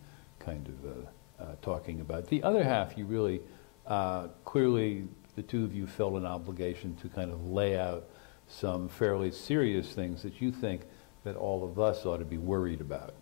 kind of uh, uh, talking about. The other half, you really, uh, clearly, the two of you felt an obligation to kind of lay out some fairly serious things that you think that all of us ought to be worried about,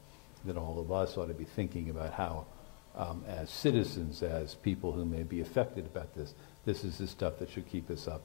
that all of us ought to be thinking about how, um, as citizens, as people who may be affected about this, this is the stuff that should keep us up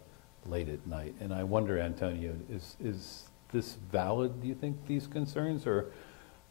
late at night. And I wonder, Antonio, is, is this valid, do you think, these concerns? Or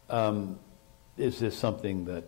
um, is this something that,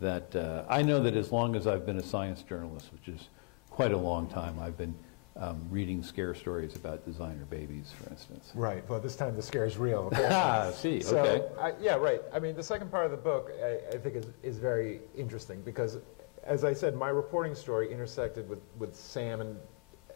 that uh, I know that as long as I've been a science journalist, which is quite a long time, I've been um, reading scare stories about designer babies, for instance. Right. Well, this time the scare is real. Ah, see, So, okay. I, yeah, right. I mean, the second part of the book, I, I think, is, is very interesting because, as I said, my reporting story intersected with, with Sam and,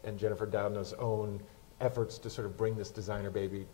and Jennifer Doudna's own efforts to sort of bring this designer baby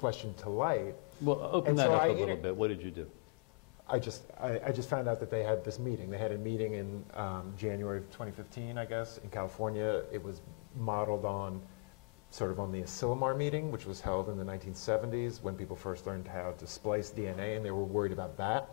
question to light. Well, open And that so up I a little bit. What did you do? I just, I, I just found out that they had this meeting. They had a meeting in um, January of 2015, I guess, in California. It was modeled on sort of on the Asilomar meeting, which was held in the 1970s when people first learned how to splice DNA, and they were worried about that.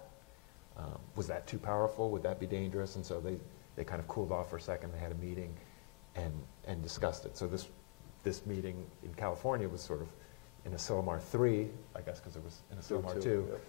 Um, was that too powerful? Would that be dangerous? And so they, they kind of cooled off for a second. They had a meeting and, and discussed it. So this, this meeting in California was sort of in a Asilomar 3, I guess because it was in Asilomar Two, 2 yep.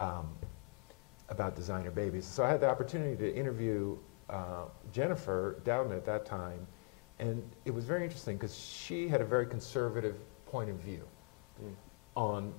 um, about designer babies. So I had the opportunity to interview uh, Jennifer Doudna at that time, and it was very interesting because she had a very conservative point of view Mm. on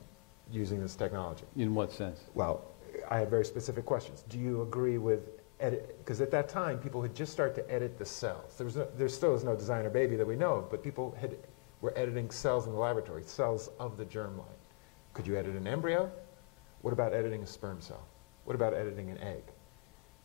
using this technology. In what sense? Well, I had very specific questions. Do you agree with edit? Because at that time, people had just started to edit the cells. There was no, there still is no designer baby that we know of, but people had were editing cells in the laboratory, cells of the germline. Could you edit an embryo? What about editing a sperm cell? What about editing an egg?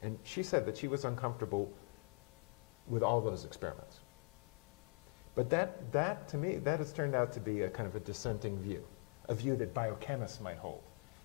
And she said that she was uncomfortable with all those experiments. But that, that, to me, that has turned out to be a kind of a dissenting view, a view that biochemists might hold.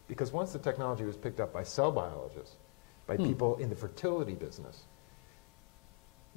Because once the technology was picked up by cell biologists, by people in the fertility business,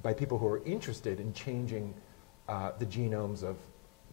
by people who are interested in changing uh, the genomes of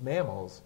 mammals,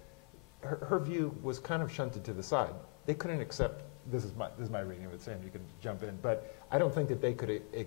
her, her view was kind of shunted to the side. They couldn't accept, this is my, this is my reading of it, Sam, you can jump in, but I don't think that they could a-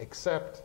accept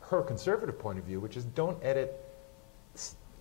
her conservative point of view, which is don't edit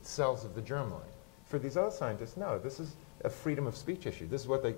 cells of the germline. For these other scientists, no, this is a freedom of speech issue. This is what they,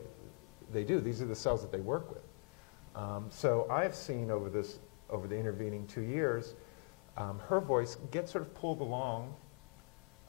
they do. These are the cells that they work with. Um, so I've seen over this, over the intervening two years, um, her voice get sort of pulled along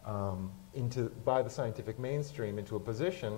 um, into, by the scientific mainstream into a position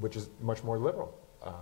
which is much more liberal um,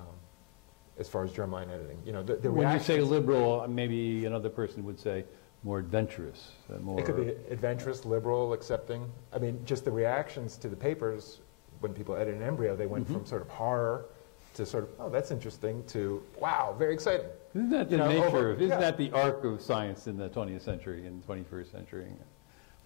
as far as germline editing. You know, the, the When you say liberal, maybe another person would say more adventurous, uh, more. It could be adventurous, liberal, accepting. I mean, just the reactions to the papers when people edit an embryo, they went from sort of horror to sort of, oh, that's interesting, to wow, very exciting. Isn't that the you know, nature over- of, isn't yeah. that the arc of science in the 20th century and 21st century?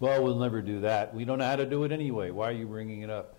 Well, we'll never do that. We don't know how to do it anyway. Why are you bringing it up?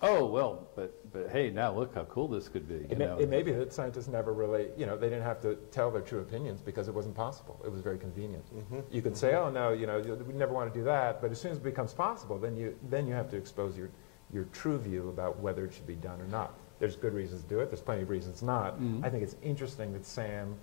Oh, well, but, but hey, now look how cool this could be. you It may, know. it may be that scientists never really, you know, they didn't have to tell their true opinions because it wasn't possible. It was very convenient. You could say, oh, no, you know, we never want to do that, but as soon as it becomes possible, then you, then you have to expose your, your true view about whether it should be done or not. There's good reasons to do it. There's plenty of reasons not. Mhm. I think it's interesting that Sam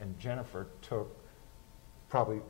and Jennifer took probably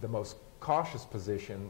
the most cautious position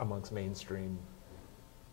amongst mainstream,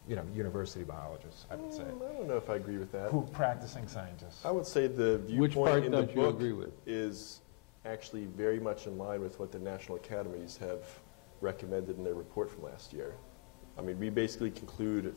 you know, university biologists, I would say, Mm, I don't know if I agree with that. who practicing scientists. I would say the viewpoint part in the book agree with? is actually very much in line with what the national academies have recommended in their report from last year. I mean, we basically conclude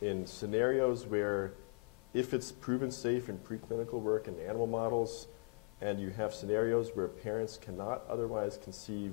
in scenarios where if it's proven safe in preclinical work in animal models, and you have scenarios where parents cannot otherwise conceive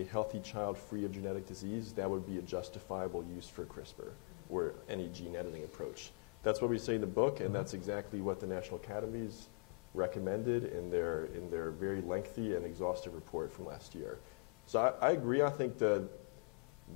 a healthy child free of genetic disease, that would be a justifiable use for CRISPR or any gene editing approach. That's what we say in the book, and that's exactly what the National Academies recommended in their, in their very lengthy and exhaustive report from last year. So I, I agree. I think the,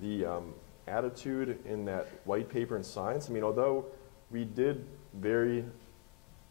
the um, attitude in that white paper in Science, I mean, although we did very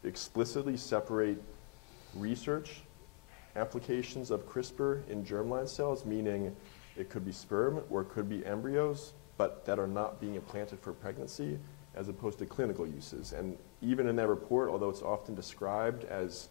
explicitly separate research applications of CRISPR in germline cells, meaning it could be sperm or it could be embryos, but that are not being implanted for pregnancy, as opposed to clinical uses. And even in that report, although it's often described as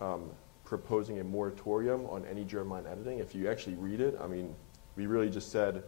um, proposing a moratorium on any germline editing, if you actually read it, I mean, we really just said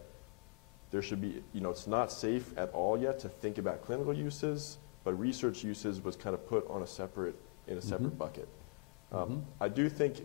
there should be, you know, it's not safe at all yet to think about clinical uses, but research uses was kind of put on a separate, in a separate Mhm. bucket. Um, Mhm. I do think,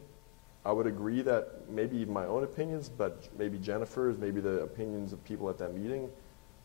I would agree that maybe my own opinions, but maybe Jennifer's, maybe the opinions of people at that meeting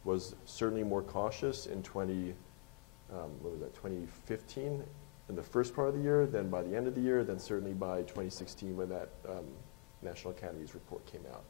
was certainly more cautious in 20, um, what was that, 2015, in the first part of the year, then by the end of the year, then certainly by 2016 when that um, National Academies report came out.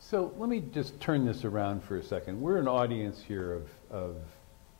So let me just turn this around for a second. We're an audience here of, of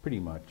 pretty much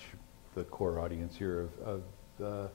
the core audience here of, of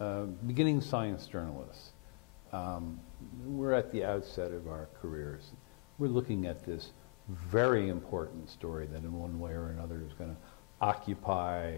uh, uh, beginning science journalists. Um, we're at the outset of our careers. We're looking at this very important story that in one way or another is going to occupy,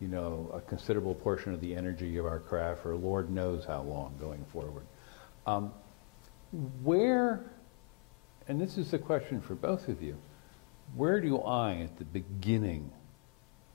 you know, a considerable portion of the energy of our craft for Lord knows how long going forward. Um, where and this is a question for both of you. Where do I, at the beginning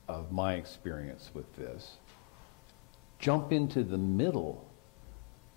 of my experience with this, jump into the middle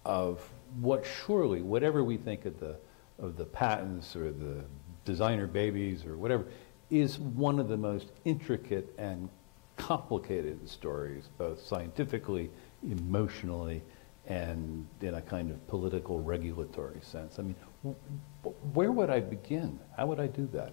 of what surely, whatever we think of the, of the patents or the designer babies or whatever, is one of the most intricate and complicated stories, both scientifically, emotionally, and in a kind of political regulatory sense. I mean, w- w- where would I begin? How would I do that?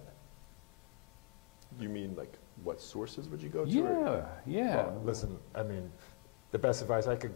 You mean like what sources would you go to? Yeah, or- yeah. Well, listen, I mean, the best advice I could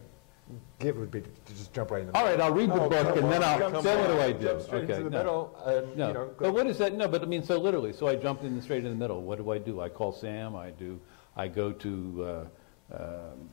give would be to just jump right in the All right, I'll read the Oh, book come and then on, I'll, come then what do on. I do? Jump straight Okay, into the no. middle, and No, you know, but what is that? No, but I mean, so literally, so I jumped in straight in the middle. What do I do? I call Sam. I do. I go to uh, um,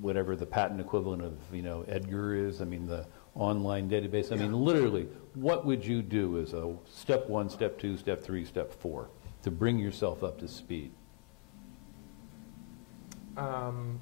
whatever the patent equivalent of you know Edgar is. I mean the online database. I mean, literally, what would you do as a step one, step two, step three, step four to bring yourself up to speed? Um,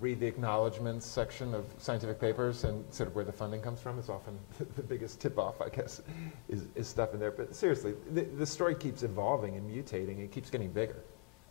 read the acknowledgments section of scientific papers and sort of where the funding comes from is often the biggest tip-off, I guess, is, is stuff in there. But seriously, the, the story keeps evolving and mutating. It keeps getting bigger.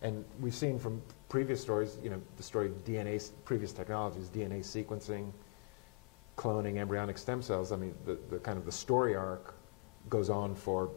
And we've seen from previous stories, you know, the story of DNA, previous technologies, DNA sequencing, cloning embryonic stem cells. I mean, the, the kind of the story arc goes on for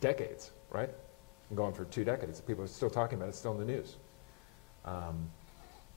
decades, right? Going for two decades. People are still talking about it, it's still in the news. Um,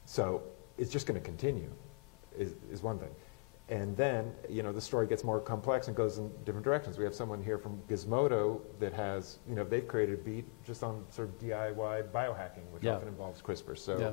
so it's just going to continue, is, is one thing. And then, you know, the story gets more complex and goes in different directions. We have someone here from Gizmodo that has, you know, they've created a beat just on sort of DIY biohacking, which Yeah. often involves CRISPR. So, Yeah.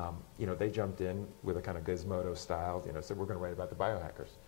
um, you know, they jumped in with a kind of Gizmodo style, you know, said we're going to write about the biohackers.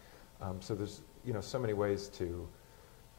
Um, so there's, you know, so many ways to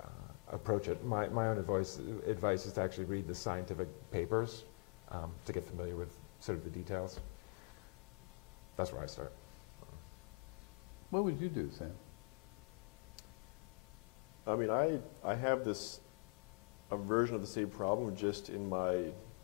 uh, approach it. My, my own advice, advice is to actually read the scientific papers um, to get familiar with sort of the details. That's where I start. What would you do, Sam? I mean, I, I have this a version of the same problem just in my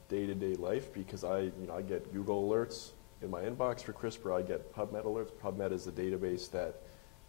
day-to-day life because I, you know, I get Google alerts in my inbox for CRISPR. I get PubMed alerts. PubMed is a database that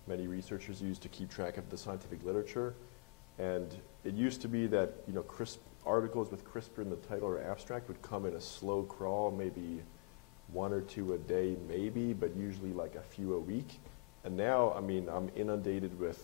many researchers use to keep track of the scientific literature. And it used to be that, you know, CRISP, articles with CRISPR in the title or abstract would come in a slow crawl, maybe one or two a day, maybe, but usually like a few a week. And now, I mean, I'm inundated with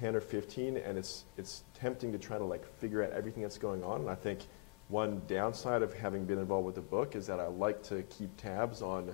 10 or 15 and it's it's tempting to try to like figure out everything that's going on and i think one downside of having been involved with the book is that i like to keep tabs on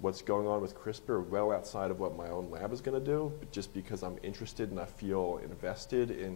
what's going on with crispr well outside of what my own lab is going to do but just because i'm interested and i feel invested in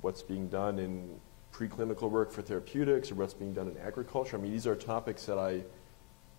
what's being done in preclinical work for therapeutics or what's being done in agriculture i mean these are topics that i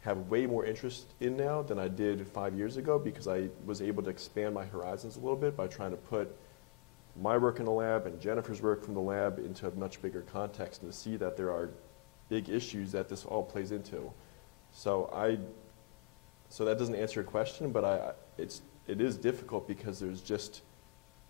have way more interest in now than I did five years ago because I was able to expand my horizons a little bit by trying to put my work in the lab and Jennifer's work from the lab into a much bigger context and to see that there are big issues that this all plays into. So I, so that doesn't answer your question, but I, it's, it is difficult because there's just,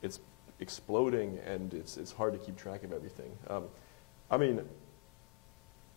it's exploding and it's, it's hard to keep track of everything. Um, I mean,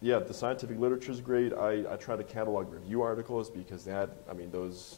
yeah, the scientific literature is great. I, I try to catalog review articles because that, I mean, those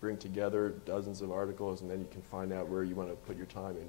bring together dozens of articles, and then you can find out where you want to put your time in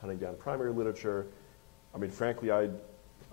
hunting down primary literature. I mean, frankly, I,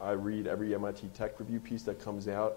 I read every MIT Tech review piece that comes out.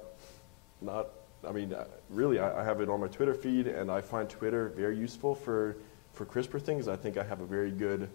Not, I mean, uh, really, I, I have it on my Twitter feed, and I find Twitter very useful for, for CRISPR things. I think I have a very good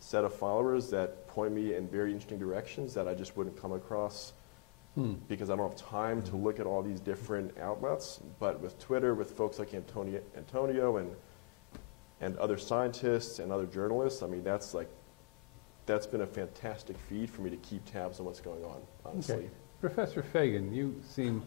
set of followers that point me in very interesting directions that I just wouldn't come across Hmm. because I don't have time to look at all these different outlets. But with Twitter, with folks like Antonio, Antonio and and other scientists and other journalists, I mean, that's like that's been a fantastic feed for me to keep tabs on what's going on. Honestly, Okay. Professor Fagin, you seem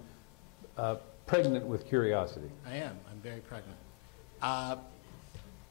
uh, pregnant with curiosity. I am. I'm very pregnant. Uh,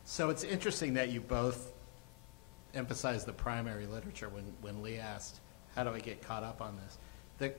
so it's interesting that you both emphasize the primary literature when, when Lee asked, how do I get caught up on this? The,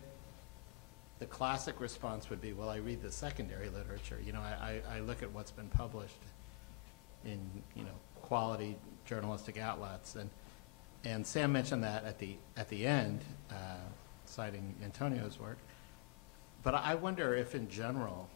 the classic response would be, well, I read the secondary literature. You know, I, I, I look at what's been published in, you know, quality journalistic outlets. And, and Sam mentioned that at the, at the end, uh, citing Antonio's work. But I wonder if in general,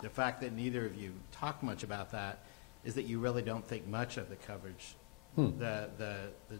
the fact that neither of you talk much about that is that you really don't think much of the coverage, Hmm. the, the, the,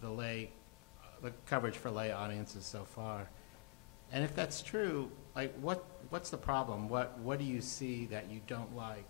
the lay, the coverage for lay audiences so far. And if that's true, like what, what's the problem? What, what do you see that you don't like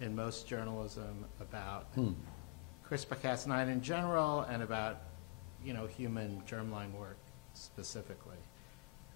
in most journalism about Hmm. CRISPR-Cas9 in general and about, you know, human germline work specifically?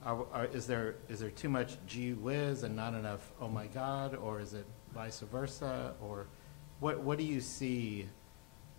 Are, are, is there is there too much gee whiz and not enough oh my god, or is it vice versa, or what what do you see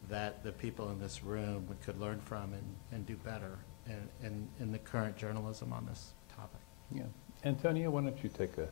that the people in this room could learn from and, and do better in, in, in the current journalism on this topic? Yeah. Antonio, why don't you take a,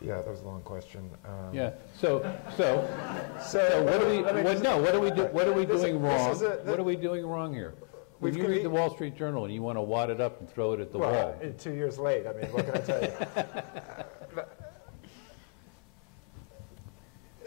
Yeah, that was a long question. Um, yeah, so, so, So, so what are we, let me what, just- no, what are we, do- what are we This is- doing this wrong? is a- What are we doing wrong here? When you read the Wall Street Journal and you want to wad it up and throw it at the well, wall, two years late. I mean, what can I tell you?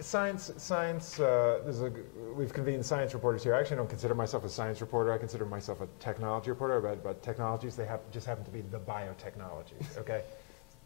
Science, science. Uh, there's a, we've convened science reporters here. I actually don't consider myself a science reporter. I consider myself a technology reporter. But about technologies, they have, just happen to be the biotechnologies. Okay,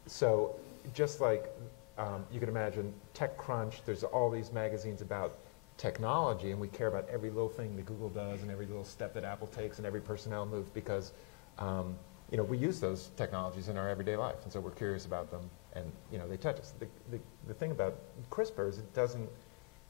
so just like um, you can imagine TechCrunch, there's all these magazines about technology, and we care about every little thing that Google does and every little step that Apple takes and every personnel move because um, you know we use those technologies in our everyday life, and so we're curious about them, and you know they touch us. The, the, the thing about CRISPR is it doesn't,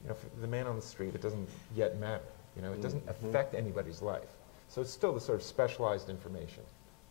you know, for the man on the street, it doesn't yet matter. You know, it doesn't affect anybody's life. So it's still the sort of specialized information,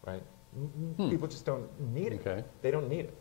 right? N- People just don't need it. Okay. They don't need it.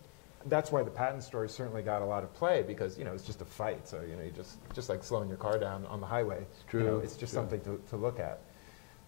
That's why the patent story certainly got a lot of play because you know it's just a fight. So you know you just just like slowing your car down on the highway. It's You know, true, it's just true. something to, to look at.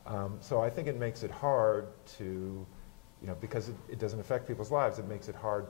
Um, so I think it makes it hard to, you know, because it, it doesn't affect people's lives. It makes it hard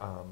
um,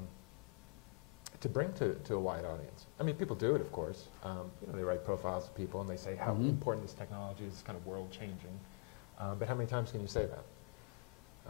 to bring to, to a wide audience. I mean, people do it, of course. Um, you know, they write profiles of people and they say how Mhm. important this technology is, kind of world changing. Um, but how many times can you say that?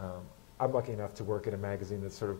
Um, I'm lucky enough to work at a magazine that's sort of,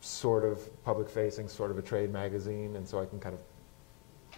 sort of public facing, sort of a trade magazine, and so I can kind of,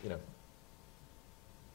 you know,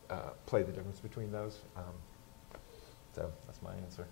uh, play the difference between those. Um, so that's my answer.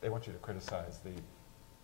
They want you to criticize the,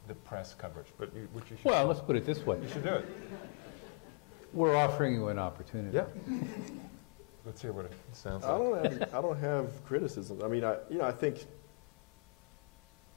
the press coverage, but you, which you should. Well, let's put it this way. you should do it. We're offering you an opportunity. Yeah. Let's hear what it sounds like. I like. don't have, I don't have criticisms. I mean, I, you know, I think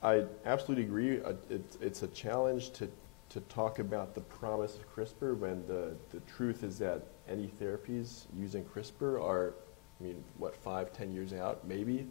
I absolutely agree. Uh, It's, it's a challenge to, to talk about the promise of CRISPR when the, the truth is that any therapies using CRISPR are, I mean, what, five, ten years out, maybe?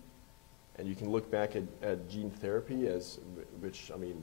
And you can look back at, at gene therapy as, which, I mean,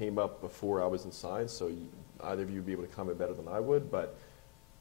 came up before I was in science, so you, either of you would be able to comment better than I would, but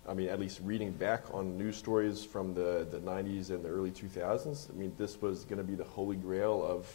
I mean, at least reading back on news stories from the, the 90s and the early 2000s, I mean, this was going to be the holy grail of,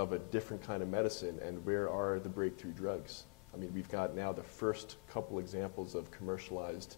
of a different kind of medicine. And where are the breakthrough drugs? I mean, we've got now the first couple examples of commercialized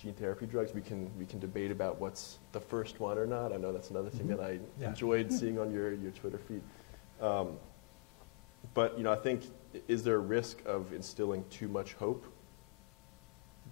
gene therapy drugs. We can, we can debate about what's the first one or not. I know that's another thing that I Yeah. enjoyed seeing on your, your Twitter feed. Um, but, you know, I think, is there a risk of instilling too much hope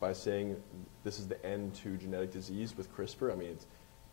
by saying this is the end to genetic disease with CRISPR. I mean,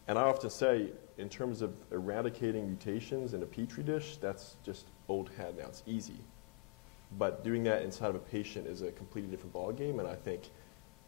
and I often say, in terms of eradicating mutations in a petri dish, that's just old hat now. It's easy. But doing that inside of a patient is a completely different ballgame, and I think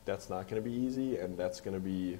that's not going to be easy, and that's going to be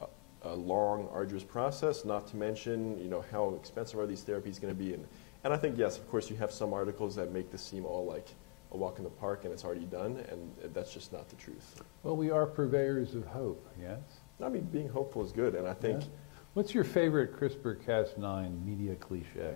a, a long, arduous process. Not to mention, you know, how expensive are these therapies going to be? And, and I think, yes, of course, you have some articles that make this seem all like a walk in the park and it's already done, and that's just not the truth. Well, we are purveyors of hope, yes? I mean, being hopeful is good, and I think Yeah. What's your favorite CRISPR-Cas9 media cliche?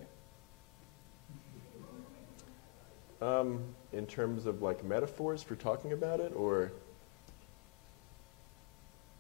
um, in terms of like metaphors for talking about it, or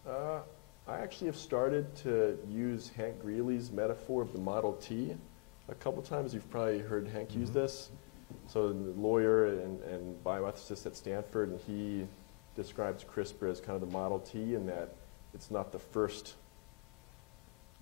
uh, I actually have started to use Hank Greeley's metaphor of the Model T a couple times. You've probably heard Hank use this. So, the lawyer and, and bioethicist at Stanford, and he describes CRISPR as kind of the Model T, in that it's not the first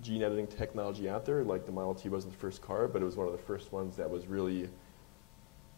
gene editing technology out there. Like the Model T wasn't the first car, but it was one of the first ones that was really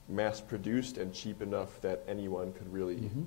mass produced and cheap enough that anyone could really Mhm.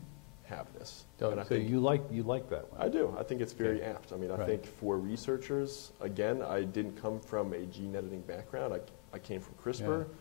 Have this. Oh, so, I so think you like you like that one? I do. I think it's very apt. I mean, I Right. think for researchers, again, I didn't come from a gene editing background. I, I came from CRISPR. Yeah.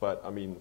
But, I mean,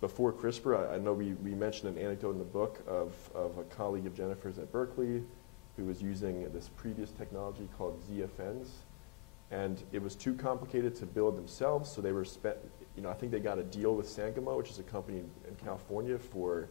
before CRISPR, I, I know we, we mentioned an anecdote in the book of, of a colleague of Jennifer's at Berkeley who was using this previous technology called ZFNs. And it was too complicated to build themselves, so they were spent, you know, I think they got a deal with Sangamo, which is a company in California, for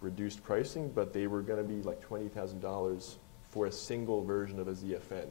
reduced pricing, but they were going to be like $20,000 for a single version of a ZFN.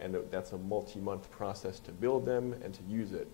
And that's a multi-month process to build them and to use it.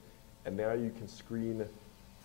And now you can screen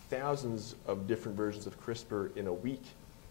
thousands of different versions of CRISPR in a week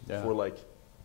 Yeah. for like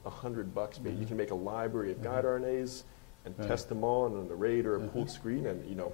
a hundred bucks. maybe. You Mhm. can make a library of Mhm. guide RNAs and Right. test them all on an arrayed or a pooled screen. And you know,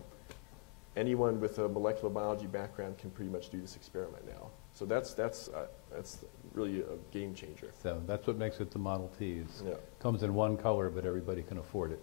anyone with a molecular biology background can pretty much do this experiment now. So that's that's uh, that's really a game changer. So that's what makes it the Model T. It Yeah. comes in one color, but everybody can afford it.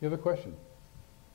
You have a question?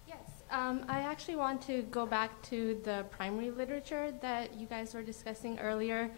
Yes, um, I actually want to go back to the primary literature that you guys were discussing earlier.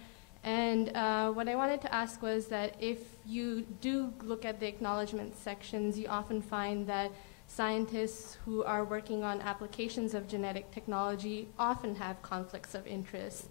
And uh, what I wanted to ask was that if you do look at the acknowledgement sections, you often find that scientists who are working on applications of genetic technology often have conflicts of interest.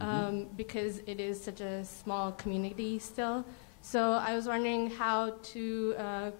Um, because it is such a small community still. So I was wondering how to uh,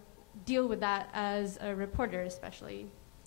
deal with that as a reporter, especially,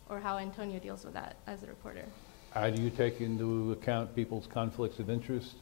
or how Antonio deals with that as a reporter. How do you take into account people's conflicts of interest?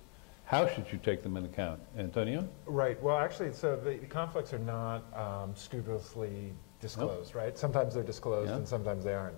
How should you take them into account? Antonio? Right. Well, actually, so the, the conflicts are not um, scrupulously disclosed, right? Sometimes they're disclosed Yeah. and sometimes they aren't.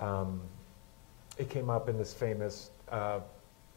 Um, it came up in this famous uh,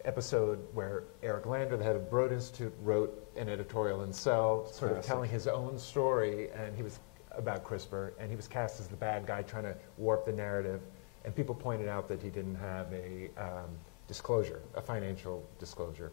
episode where Eric Lander, the head of Broad Institute, wrote an editorial in Cell, sort of telling his own story, and he was about CRISPR, and he was cast as the bad guy trying to warp the narrative. And people pointed out that he didn't have a um, disclosure, a financial disclosure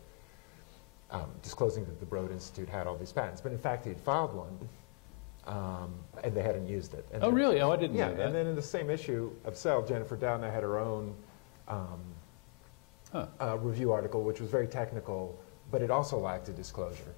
um, disclosing that the Broad Institute had all these patents. But in fact, he had filed one, um, and they hadn't used it. And Oh, really? Oh, I didn't Yeah, know that. and then in the same issue of Cell, Jennifer Doudna had her own um, Huh. uh, review article, which was very technical, but it also lacked a disclosure.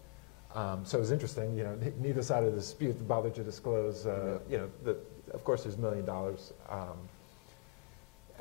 Um, so it was interesting, you know, neither side of the dispute bothered to disclose, uh, you know, the, of course, there's a million dollars um,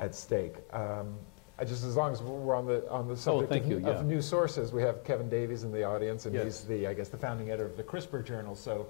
at stake. Um, I just, as long as we're on the, on the subject Oh, thank of, you, of yeah. news sources, we have Kevin Davies in the audience, and Yes. he's the, I guess, the founding editor of the CRISPR Journal. So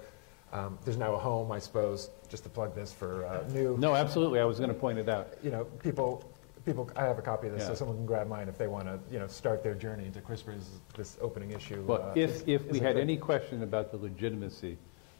um, there's now a home, I suppose, just to plug this for uh, new, No, absolutely. I was going to point it out. you know, people. People, I have a copy of this, Yeah. so someone can grab mine if they want to, you know, start their journey into CRISPR's this opening issue. Well, uh, if, is- if we is a had any question about the legitimacy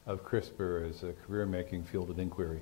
of CRISPR as a career-making field of inquiry,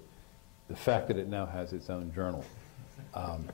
the fact that it now has its own journal um,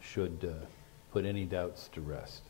should uh, put any doubts to rest.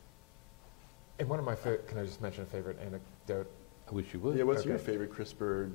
And one of my favorite, can I just mention a favorite anecdote? I wish you would. Yeah, what's your favorite CRISPR?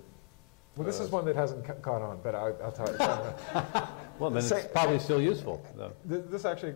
Well, this Uh, is one that hasn't ca- caught on, but I, I'll tell you. Well, then it's probably still useful, though. This actually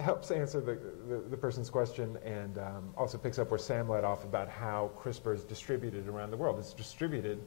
helps answer the, the, the person's question and um, also picks up where Sam led off about how CRISPR is distributed around the world. It's distributed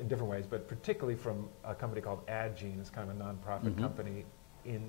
in different ways, but particularly from a company called Addgene. It's kind of a nonprofit Mhm. company in,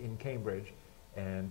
in Cambridge. And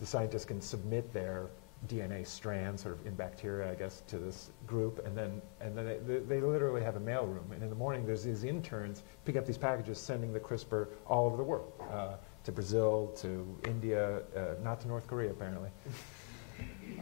the scientists can submit their DNA strands, sort of in bacteria, I guess, to this group, and then and then they, they literally have a mailroom. And in the morning, there's these interns pick up these packages, sending the CRISPR all over the world, uh, to Brazil, to India, uh, not to North Korea apparently.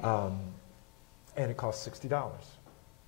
Um, and it costs sixty dollars.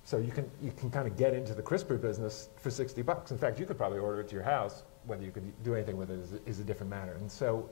So you can you can kind of get into the CRISPR business for sixty bucks. In fact, you could probably order it to your house. Whether you could do anything with it is, is a different matter. And so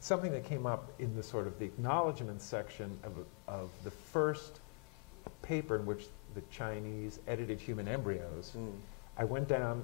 something that came up in the sort of the acknowledgement section of, of the first paper in which the Chinese edited human embryos. Mm. I went down,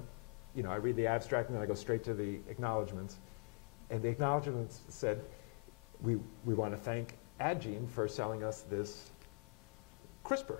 you know, I read the abstract and then I go straight to the acknowledgements. And the acknowledgements said, we, we want to thank Addgene for selling us this CRISPR,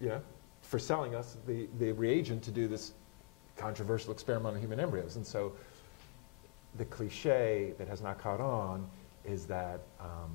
you know, for selling us the, the reagent to do this controversial experiment on human embryos. And so the cliche that has not caught on is that um,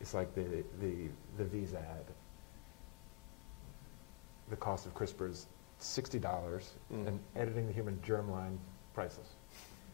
it's like the, the, the Visa ad. The cost of CRISPR is $60 Mm. and editing the human germline priceless.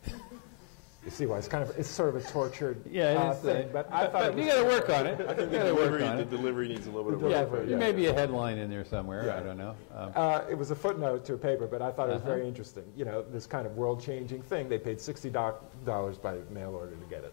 you see why it's kind of it's sort of a tortured Yeah, uh, thing, uh, but I thought it you was got to work on it. I think you the got to work delivery, on the it. delivery needs a little bit of work. Yeah, delivery, but there yeah. may be a headline in there somewhere. Yeah. I don't know. Um, Uh, it was a footnote to a paper, but I thought it was Uh-huh. very interesting. You know, this kind of world-changing thing. They paid sixty dollars by mail order to get it.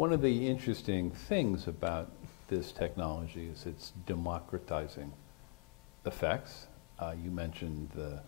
One of the interesting things about this technology is its democratizing effects. Uh, you mentioned the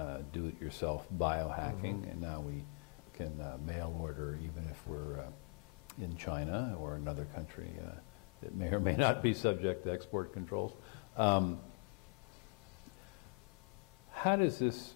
uh, do-it-yourself biohacking, Mhm. and now we can uh, mail order even if we're uh, in China or another country uh, that may or may not be subject to export controls. Um, how does this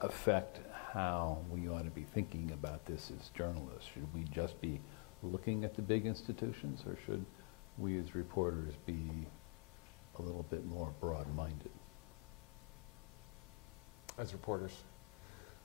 affect how we ought to be thinking about this as journalists? Should we just be looking at the big institutions, or should we as reporters be a little bit more broad-minded? as reporters.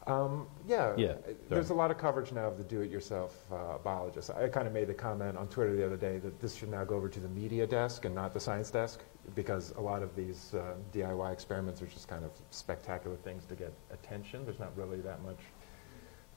Um, yeah, Yeah, there's a lot of coverage now of the do-it-yourself uh, biologists. I kind of made the comment on Twitter the other day that this should now go over to the media desk and not the science desk because a lot of these uh, DIY experiments are just kind of spectacular things to get attention. There's not really that much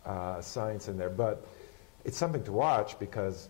uh, science in there, but it's something to watch because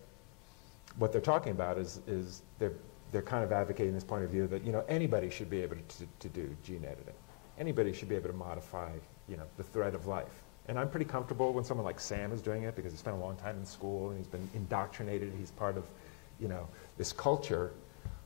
what they're talking about is, is they're, they're kind of advocating this point of view that you know anybody should be able to, to do gene editing. Anybody should be able to modify you know the thread of life. And I'm pretty comfortable when someone like Sam is doing it because he spent a long time in school and he's been indoctrinated. He's part of you know, this culture,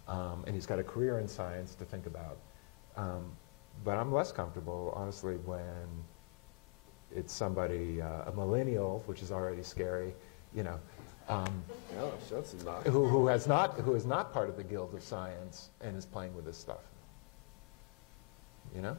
um, and he's got a career in science to think about. Um, but I'm less comfortable, honestly, when it's somebody, uh, a millennial, which is already scary, you know, um, Yeah, that's not. who, who has not, who is not part of the Guild of Science and is playing with this stuff. You know,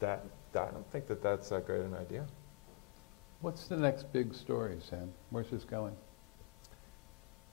that, that I don't think that that's that great an idea. What's the next big story, Sam? Where's this going?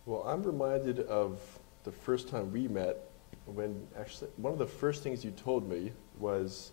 Well, I'm reminded of the first time we met when actually one of the first things you told me was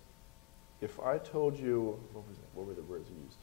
if I told you what was it, what were the words you used?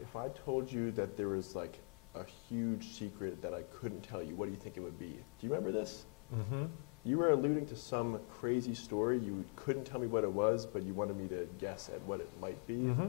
If I told you that there was like a huge secret that I couldn't tell you, what do you think it would be? Do you remember this? Mm-hmm. You were alluding to some crazy story. You couldn't tell me what it was, but you wanted me to guess at what it might be. Mm-hmm.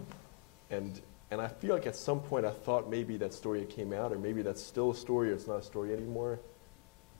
And and I feel like at some point I thought maybe that story came out, or maybe that's still a story, or it's not a story anymore.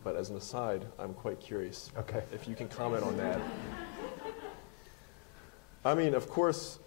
But as an aside, I'm quite curious Okay. if you can comment on that. I mean, of course,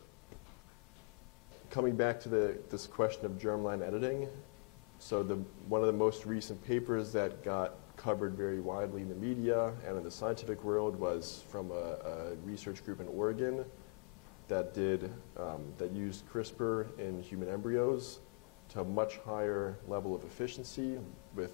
coming back to the, this question of germline editing, so the, one of the most recent papers that got covered very widely in the media and in the scientific world was from a, a research group in Oregon that did um, that used CRISPR in human embryos to a much higher level of efficiency with,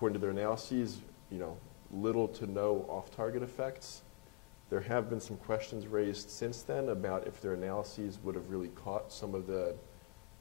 according to their analyses, you know, little to no off-target effects. There have been some questions raised since then about if their analyses would have really caught some of the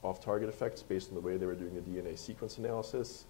off-target effects based on the way they were doing the DNA sequence analysis.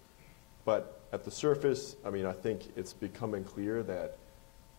But at the surface, I mean, I think it's becoming clear that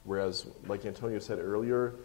whereas, like Antonio said earlier,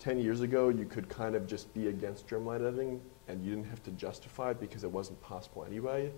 10 years ago, you could kind of just be against germline editing and you didn't have to justify it because it wasn't possible anyway.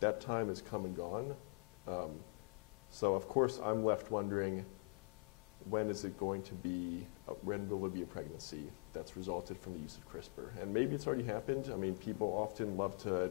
That time has come and gone. Um, so, of course, I'm left wondering when is it going to be, uh, when will there be a pregnancy that's resulted from the use of CRISPR? And maybe it's already happened. I mean, people often love to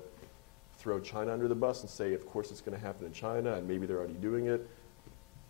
throw China under the bus and say, of course, it's going to happen in China, and maybe they're already doing it.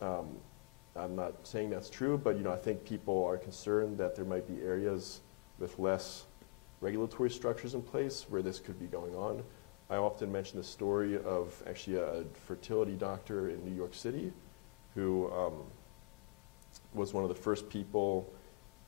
Um, I'm not saying that's true, but you know, I think people are concerned that there might be areas with less regulatory structures in place where this could be going on. I often mention the story of actually a fertility doctor in New York City who um, was one of the first people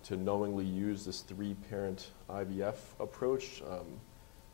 to knowingly use this three-parent IVF approach, um,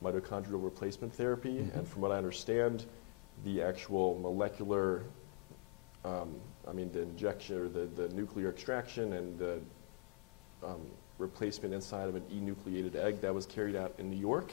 mitochondrial replacement therapy. And from what I understand, the actual molecular um, I mean, the injection or the, the nuclear extraction and the um, replacement inside of an enucleated egg that was carried out in New York,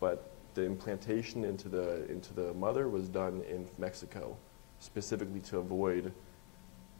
but the implantation into the into the mother was done in Mexico, specifically to avoid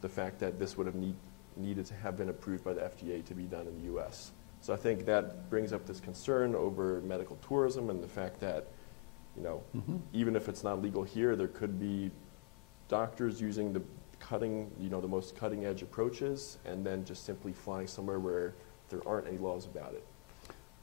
the fact that this would have need, needed to have been approved by the FDA to be done in the U.S. So I think that brings up this concern over medical tourism and the fact that, you know, Mhm. even if it's not legal here, there could be doctors using the cutting, you know, the most cutting edge approaches, and then just simply flying somewhere where there aren't any laws about it.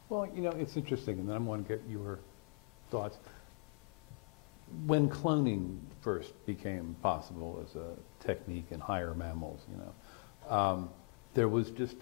Well, you know, it's interesting, and I want to get your thoughts. When cloning first became possible as a technique in higher mammals, you know, um, there was just,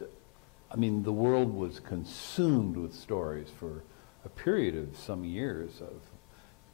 I mean, the world was consumed with stories for a period of some years of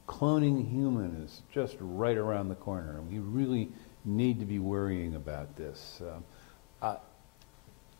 cloning human is just right around the corner, and we really need to be worrying about this. Um, uh,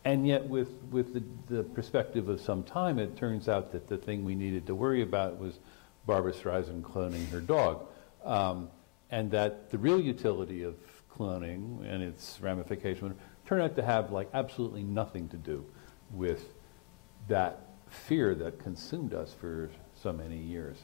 and yet, with, with the, the perspective of some time, it turns out that the thing we needed to worry about was Barbra Streisand cloning her dog. Um, and that the real utility of cloning and its ramification turned out to have like absolutely nothing to do with that fear that consumed us for so many years.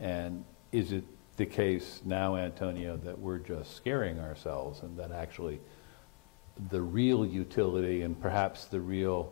And is it the case now, Antonio, that we're just scaring ourselves and that actually the real utility and perhaps the real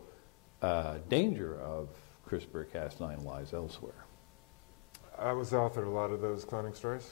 uh, danger of CRISPR Cas9 lies elsewhere? I was the author of a lot of those cloning stories.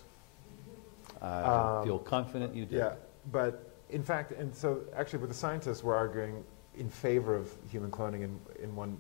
I Um, feel confident you did. Yeah, but in fact, and so actually, with the scientists were arguing in favor of human cloning in, in one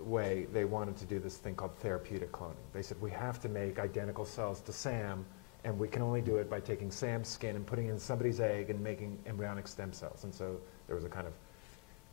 way. They wanted to do this thing called therapeutic cloning. They said we have to make identical cells to Sam, and we can only do it by taking Sam's skin and putting it in somebody's egg and making embryonic stem cells. And so there was a kind of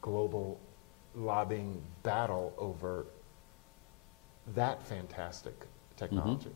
global lobbying battle over that fantastic technology.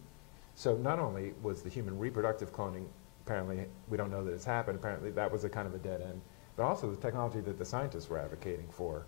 So not only was the human reproductive cloning apparently we don't know that it's happened. Apparently that was a kind of a dead end. But also the technology that the scientists were advocating for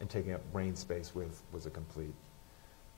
and taking up brain space with was a complete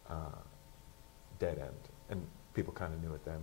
uh, dead end. And people kind of knew it then.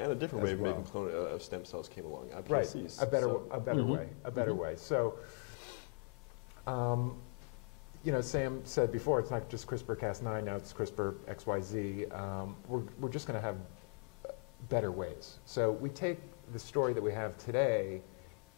And a different way of making well. clone uh, of stem cells came along. iPSCs. Right, a better, So- a better Mhm. way, a better Mhm. way. So, um, you know, Sam said before, it's not just CRISPR-Cas9, now it's CRISPR XYZ. Um, we're, we're just going to have better ways. So we take the story that we have today,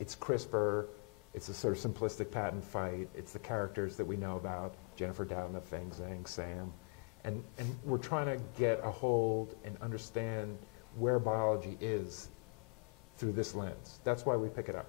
it's CRISPR, it's a sort of simplistic patent fight, it's the characters that we know about, Jennifer Doudna, Feng Zhang, Sam, and, and we're trying to get a hold and understand where biology is through this lens. That's why we pick it up.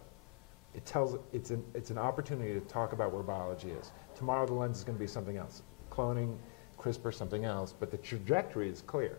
It tells, it's an, it's an opportunity to talk about where biology is. Tomorrow the lens is going to be something else. Cloning, CRISPR, something else, but the trajectory is clear.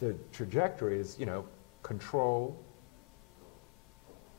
The trajectory is, you know, control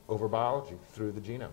over biology through the genome.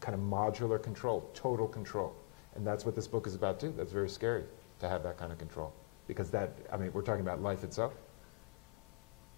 Kind of modular control, total control. And that's what this book is about too. That's very scary to have that kind of control. Because that, I mean, we're talking about life itself.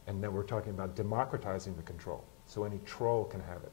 And then we're talking about democratizing the control. So any troll can have it.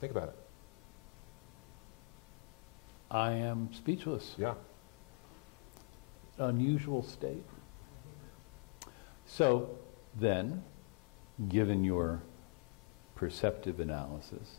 Think about it. I am speechless. Yeah. Unusual state. So then, given your perceptive analysis,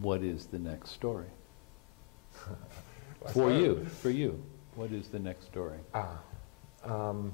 what is the next story? For you, for you, what is the next story? Ah, um,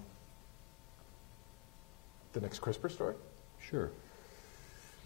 the next CRISPR story? Sure.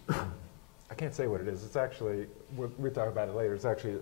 I can't say what it is. It's actually, we'll, we'll talk about it later. It's actually,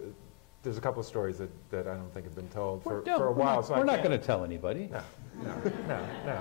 there's a couple of stories that, that I don't think have been told for, No, for a we're while. not- so We're not can't- going to tell anybody. No, no, no, no.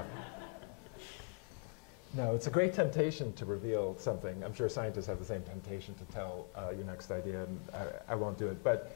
No, it's a great temptation to reveal something. I'm sure scientists have the same temptation to tell uh, your next idea, and I, I won't do it. But,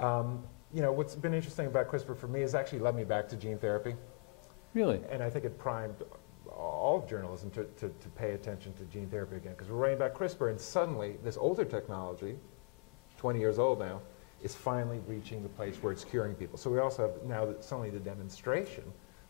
um, you know, what's been interesting about CRISPR for me is actually led me back to gene therapy. Really? And I think it primed all of journalism to, to, to pay attention to gene therapy again, because we're writing about CRISPR, and suddenly this older technology, 20 years old now, is finally reaching the place where it's curing people. So we also have now that suddenly the demonstration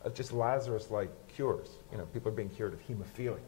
of just Lazarus-like cures. You know, people are being cured of hemophilia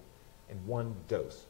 in one dose.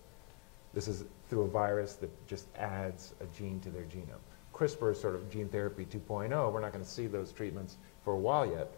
This is through a virus that just adds a gene to their genome. CRISPR is sort of gene therapy 2.0. We're not going to see those treatments for a while yet.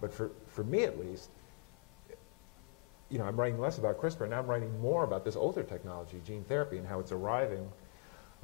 But for, for me at least, you know, I'm writing less about CRISPR, now I'm writing more about this older technology, gene therapy, and how it's arriving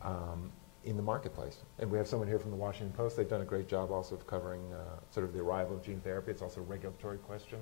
um, in the marketplace. And we have someone here from the Washington Post. They've done a great job also of covering uh, sort of the arrival of gene therapy. It's also a regulatory question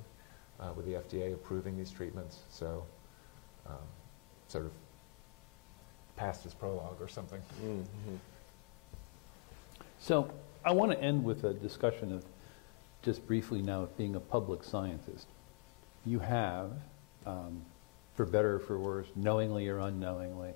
uh, with the FDA approving these treatments. So um, sort of past his prologue or something. Mhm. So I want to end with a discussion of just briefly now of being a public scientist. You have, um, for better or for worse, knowingly or unknowingly,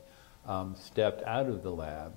um, stepped out of the lab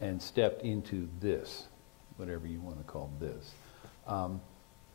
and stepped into this, whatever you want to call this. Um,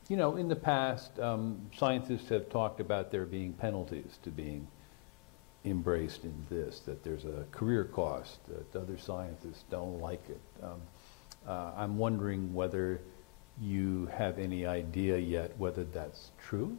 you know, in the past, um, scientists have talked about there being penalties to being embraced in this, that there's a career cost, that other scientists don't like it. Um, uh, I'm wondering whether you have any idea yet whether that's true,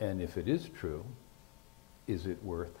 and if it is true, is it worth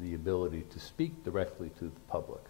the ability to speak directly to the public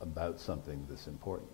about something this important?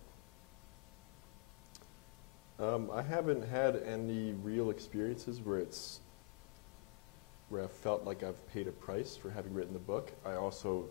Um, I haven't had any real experiences where it's where I've felt like I've paid a price for having written the book. I also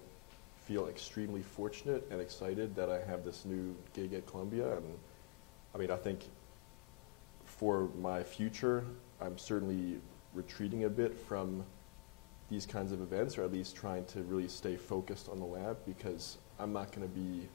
feel extremely fortunate and excited that I have this new gig at Columbia. And I mean, I think for my future, I'm certainly retreating a bit from these kinds of events, or at least trying to really stay focused on the lab because I'm not going to be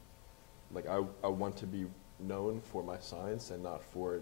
like I, I want to be known for my science and not for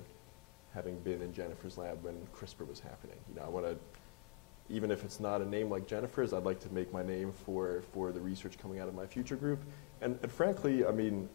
having been in Jennifer's lab when CRISPR was happening. You know, I want to, even if it's not a name like Jennifer's, I'd like to make my name for, for the research coming out of my future group. And, and frankly, I mean,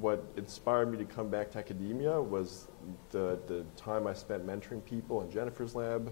what inspired me to come back to academia was the, the time I spent mentoring people in Jennifer's lab,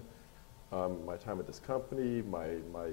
um, my time at this company, my, my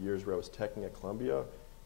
years where I was teching at Columbia.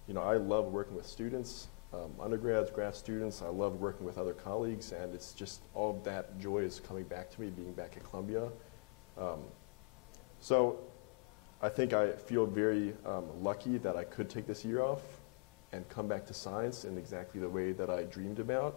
You know, I love working with students, um, undergrads, grad students. I love working with other colleagues, and it's just all of that joy is coming back to me being back at Columbia. Um, so I think I feel very um, lucky that I could take this year off and come back to science in exactly the way that I dreamed about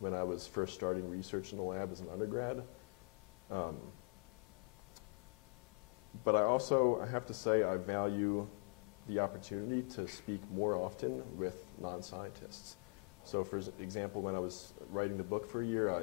when I was first starting research in the lab as an undergrad. Um, but I also, I have to say, I value the opportunity to speak more often with non-scientists. So for example, when I was writing the book for a year, I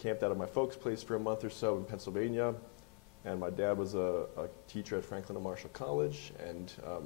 camped out at my folks' place for a month or so in Pennsylvania, and my dad was a, a teacher at Franklin and Marshall College, and um,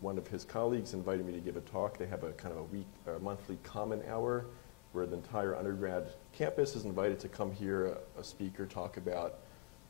one of his colleagues invited me to give a talk. They have a kind of a week, a monthly common hour where the entire undergrad campus is invited to come hear a, a speaker talk about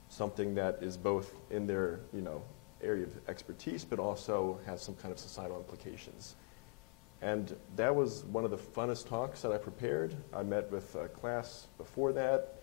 something that is both in their, you know, area of expertise, but also has some kind of societal implications. And that was one of the funnest talks that I prepared. I met with a class before that,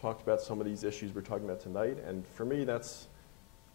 talked about some of these issues we're talking about tonight, and for me, that's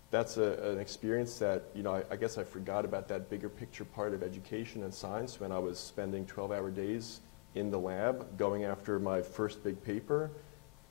that's a, an experience that you know I, I, guess I forgot about that bigger picture part of education and science when I was spending 12-hour days in the lab going after my first big paper,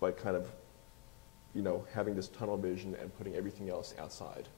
but kind of you know having this tunnel vision and putting everything else outside.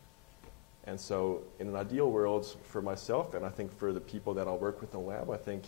And so, in an ideal world for myself, and I think for the people that I'll work with in the lab, I think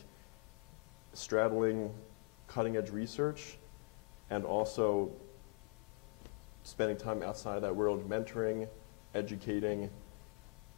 straddling cutting edge research and also spending time outside of that world, mentoring, educating,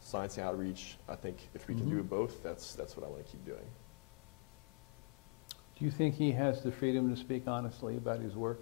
science outreach. I think if we mm-hmm. can do both, that's, that's what I want to keep doing. Do you think he has the freedom to speak honestly about his work?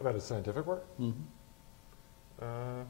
About his scientific work? Mm-hmm. Uh,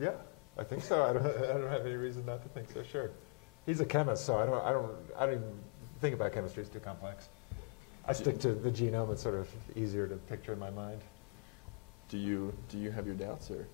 yeah. I think so. I don't, I don't have any reason not to think so. Sure. He's a chemist, so I don't, I don't, I don't even think about chemistry. It's too complex. I stick to the genome. It's sort of easier to picture in my mind. Do you, do you have your doubts, or?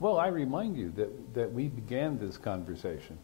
Well, I remind you that, that we began this conversation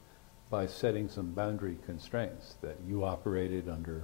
by setting some boundary constraints that you operated under,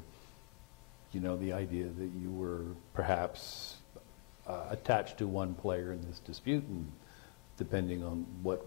you know, the idea that you were perhaps uh, attached to one player in this dispute and depending on what,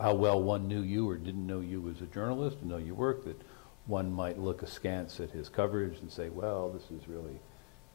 how well one knew you or didn't know you as a journalist and know your work, that one might look askance at his coverage and say, well, this is really,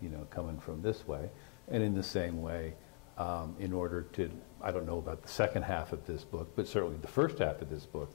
you know, coming from this way. And in the same way, um, in order to, I don't know about the second half of this book, but certainly the first half of this book,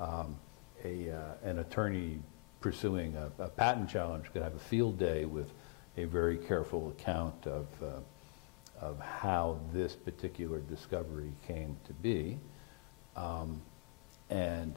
um, a, uh, an attorney pursuing a, a, patent challenge could have a field day with a very careful account of uh, of how this particular discovery came to be. Um, and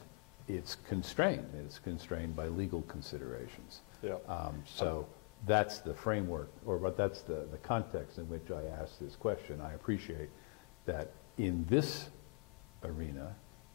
it's constrained. It's constrained by legal considerations. Yeah. Um, so that's the framework, or but that's the, the context in which I asked this question. I appreciate that in this arena,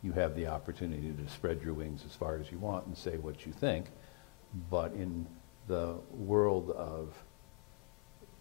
you have the opportunity to spread your wings as far as you want and say what you think. But in the world of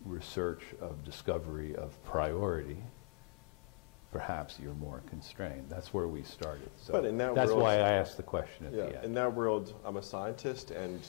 research of discovery of priority, perhaps you're more constrained. That's where we started. So but in that that's world, why I asked the question at yeah, the end. In that world, I'm a scientist and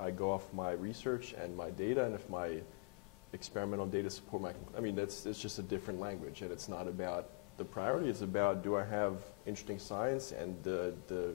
I go off my research and my data, and if my experimental data support my, I mean, that's it's just a different language, and it's not about the priority. It's about do I have interesting science and the the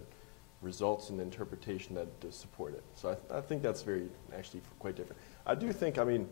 results and the interpretation that support it. So I, I think that's very actually quite different. I do think, I mean,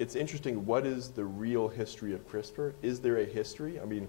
it's interesting, what is the real history of CRISPR? Is there a history? I mean,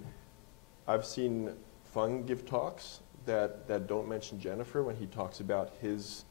I've seen Feng give talks that, that don't mention Jennifer when he talks about his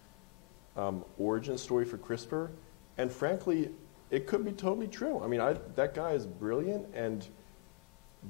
um, origin story for CRISPR. And frankly, it could be totally true. I mean, I, that guy is brilliant, and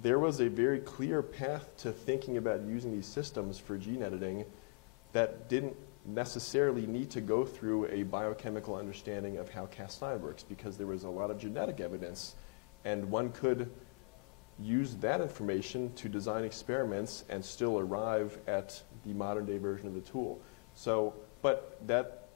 there was a very clear path to thinking about using these systems for gene editing that didn't necessarily need to go through a biochemical understanding of how Cas9 works because there was a lot of genetic evidence, and one could use that information to design experiments and still arrive at the modern day version of the tool. So, but that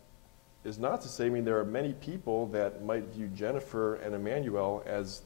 is not to say, I mean, there are many people that might view Jennifer and Emmanuelle as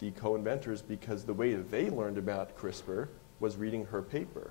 the co-inventors because the way they learned about CRISPR was reading her paper.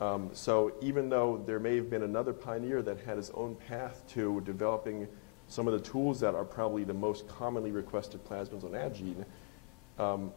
Um, so even though there may have been another pioneer that had his own path to developing some of the tools that are probably the most commonly requested plasmids on Addgene, um,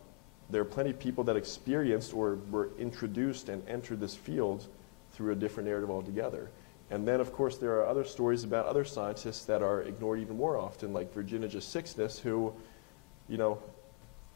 there are plenty of people that experienced or were introduced and entered this field through a different narrative altogether. And then, of course, there are other stories about other scientists that are ignored even more often, like Virginijus Siksnys, who, you know,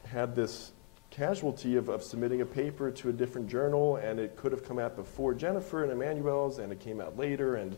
had this casualty of, of submitting a paper to a different journal, and it could have come out before Jennifer and Emmanuelle's, and it came out later, and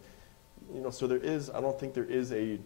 you know, so there is. I don't think there is a.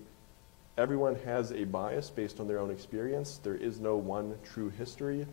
Everyone has a bias based on their own experience. There is no one true history,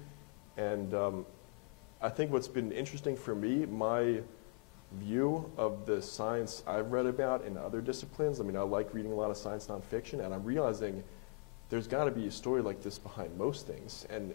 and um, I think what's been interesting for me, my view of the science I've read about in other disciplines. I mean, I like reading a lot of science nonfiction, and I'm realizing there's got to be a story like this behind most things. And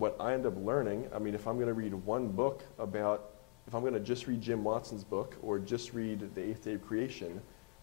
what I end up learning, I mean, if I'm going to read one book about, if I'm going to just read Jim Watson's book or just read The Eighth Day of Creation,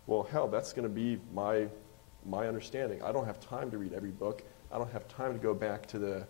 well, hell, that's going to be my, my understanding. I don't have time to read every book. I don't have time to go back to the,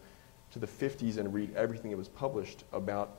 to the 50s and read everything that was published about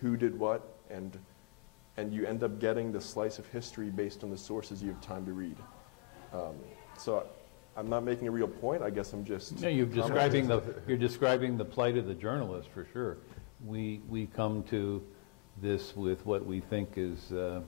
who did what, and, and you end up getting the slice of history based on the sources you have time to read. Um, so I'm not making a real point. I guess I'm just. No, you're describing the, you're describing the plight of the journalist, for sure. We, we come to this with what we think is, uh,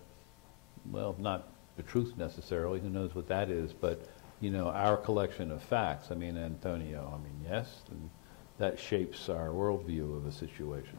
well, not the truth necessarily, who knows what that is, but, you know, our collection of facts. I mean, Antonio, I mean, yes, and that shapes our worldview of a situation.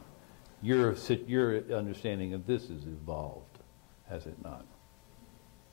Your, your understanding of this has evolved, has it not?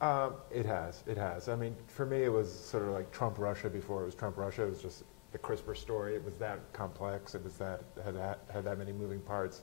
Um, it has, it has. I mean, for me, it was sort of like Trump Russia before it was Trump Russia. It was just the CRISPR story. It was that complex. It was that had that, had that many moving parts.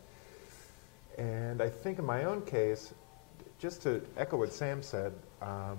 And I think in my own case, just to echo what Sam said, um,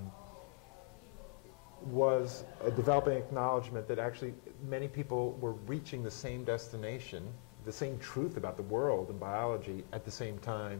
was a developing acknowledgement that actually many people were reaching the same destination, the same truth about the world and biology at the same time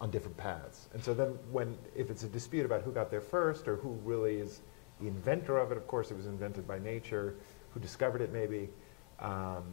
on different paths. And so then when, if it's a dispute about who got there first or who really is the inventor of it, of course it was invented by nature, who discovered it maybe, um,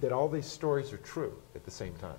that all these stories are true at the same time.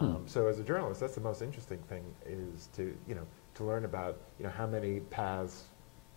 Um, so as a journalist, that's the most interesting thing is to, you know, to learn about, you know, how many paths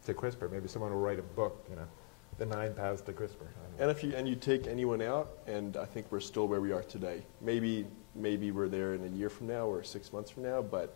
to CRISPR. Maybe someone will write a book, you know, the nine paths to CRISPR. I don't know. And if you and you take anyone out, and I think we're still where we are today. Maybe maybe we're there in a year from now or six months from now, but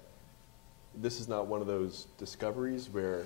this is not one of those discoveries where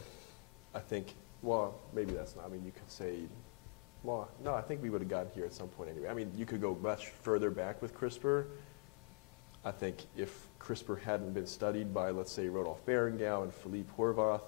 I think, well, maybe that's not. I mean, you could say, well, no, I think we would have gotten here at some point anyway. I mean, you could go much further back with CRISPR. I think if CRISPR hadn't been studied by, let's say, Rodolphe Barrangou and Philippe Horvath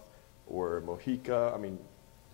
or Mojica, I mean,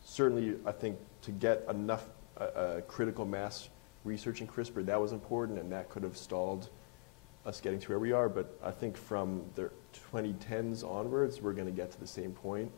certainly I think to get enough uh, uh, critical mass research in CRISPR, that was important, and that could have stalled us getting to where we are. But I think from the 2010s onwards, we're going to get to the same point,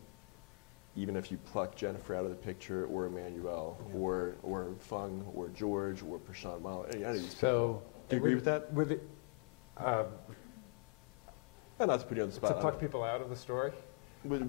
even if you pluck Jennifer out of the picture, or Emmanuelle, Yeah. or or Feng, or George, or Prashant Mali, any, any of these So, people. Do you agree with that? With it, um, And not to put you on the spot. to pluck people out of the story?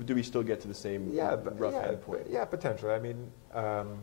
Do we still get to the same Yeah, but, rough yeah, end point? yeah, potentially. I mean, um,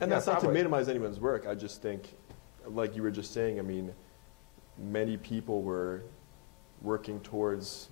And yeah, that's not to minimize anyone's work. I just think, like you were just saying, I mean, many people were working towards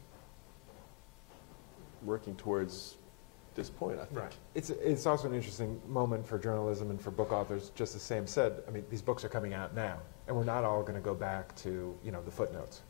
working towards this point. I think. Right. It's, it's also an interesting moment for journalism and for book authors. Just as Sam said, I mean, these books are coming out now, and we're not all going to go back to you know the footnotes.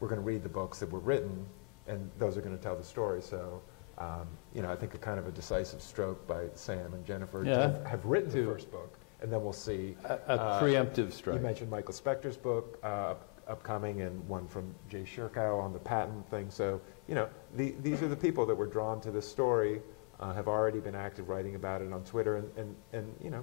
We're going to read the books that were written, and those are going to tell the story. So, um, you know, I think a kind of a decisive stroke by Sam and Jennifer to Yeah. have, have written To- the first book, and then we'll see. a a uh, preemptive strike. You mentioned Michael Specter's book uh, upcoming, and one from Jay Sherkow on the patent thing. So, you know, the, these are the people that were drawn to this story, uh, have already been active writing about it on Twitter, and, and, and you know,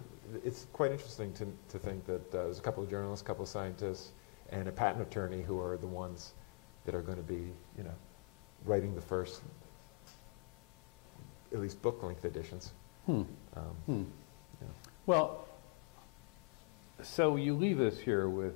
it's quite interesting to, to think that uh, there's a couple of journalists, a couple of scientists, and a patent attorney who are the ones that are going to be, you know, writing the first, at least book-length editions. Hmm. Um, Hmm. Yeah. Well, so you leave us here with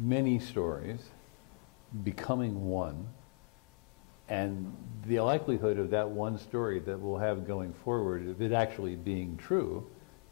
many stories becoming one, and the likelihood of that one story that we'll have going forward, of it actually being true,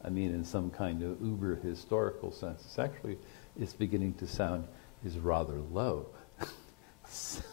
I mean, in some kind of uber historical sense, it's actually, it's beginning to sound is rather low.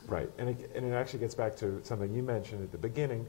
Right, and it, and it actually gets back to something you mentioned at the beginning,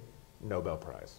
Nobel Prize.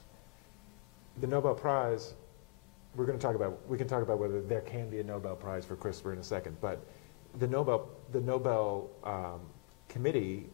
The Nobel Prize, we're going to talk about, we can talk about whether there can be a Nobel Prize for CRISPR in a second, but the Nobel, the Nobel um, Committee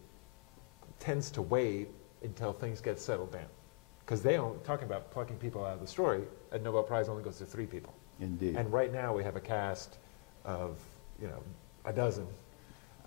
tends to wait until things get settled down. Because they don't, talking about plucking people out of the story, a Nobel Prize only goes to three people. Indeed. And right now, we have a cast of, you know, a dozen.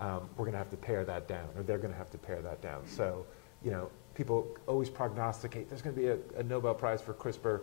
Um, we're going to have to pare that down, or they're going to have to pare that down. So, you know, people always prognosticate there's going to be a, a Nobel Prize for CRISPR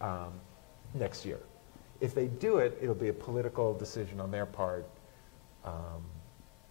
um, next year. If they do it, it'll be a political decision on their part, um,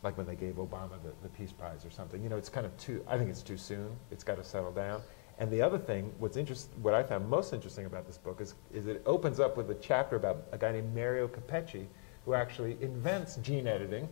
like when they gave Obama the, the Peace Prize or something. You know, it's kind of too, I think it's too soon. It's got to settle down. And the other thing, what's interest, what I found most interesting about this book is, is it opens up with a chapter about a guy named Mario Capecchi, who actually invents gene editing,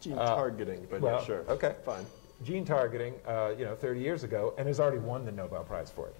Gene Uh, targeting, but well, yeah, sure. okay. Fine. gene targeting, uh, you know, 30 years ago, and has already won the Nobel Prize for it.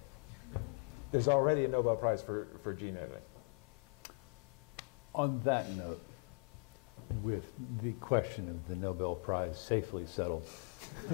There's already a Nobel Prize for, for gene editing. On that note, with the question of the Nobel Prize safely settled,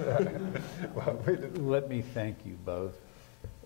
Well, we let me thank you both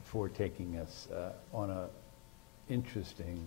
for taking us uh, on a interesting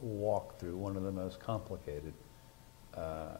walk through one of the most complicated uh,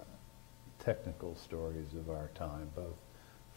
technical stories of our time, both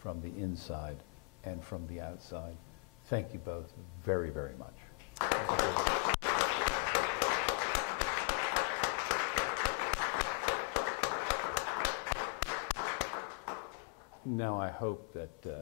from the inside and from the outside. Thank you both very, very much. Now, I hope that uh,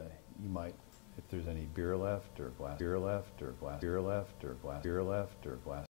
you might, if there's any beer left or glass, beer left or glass, beer left or glass, beer left or glass.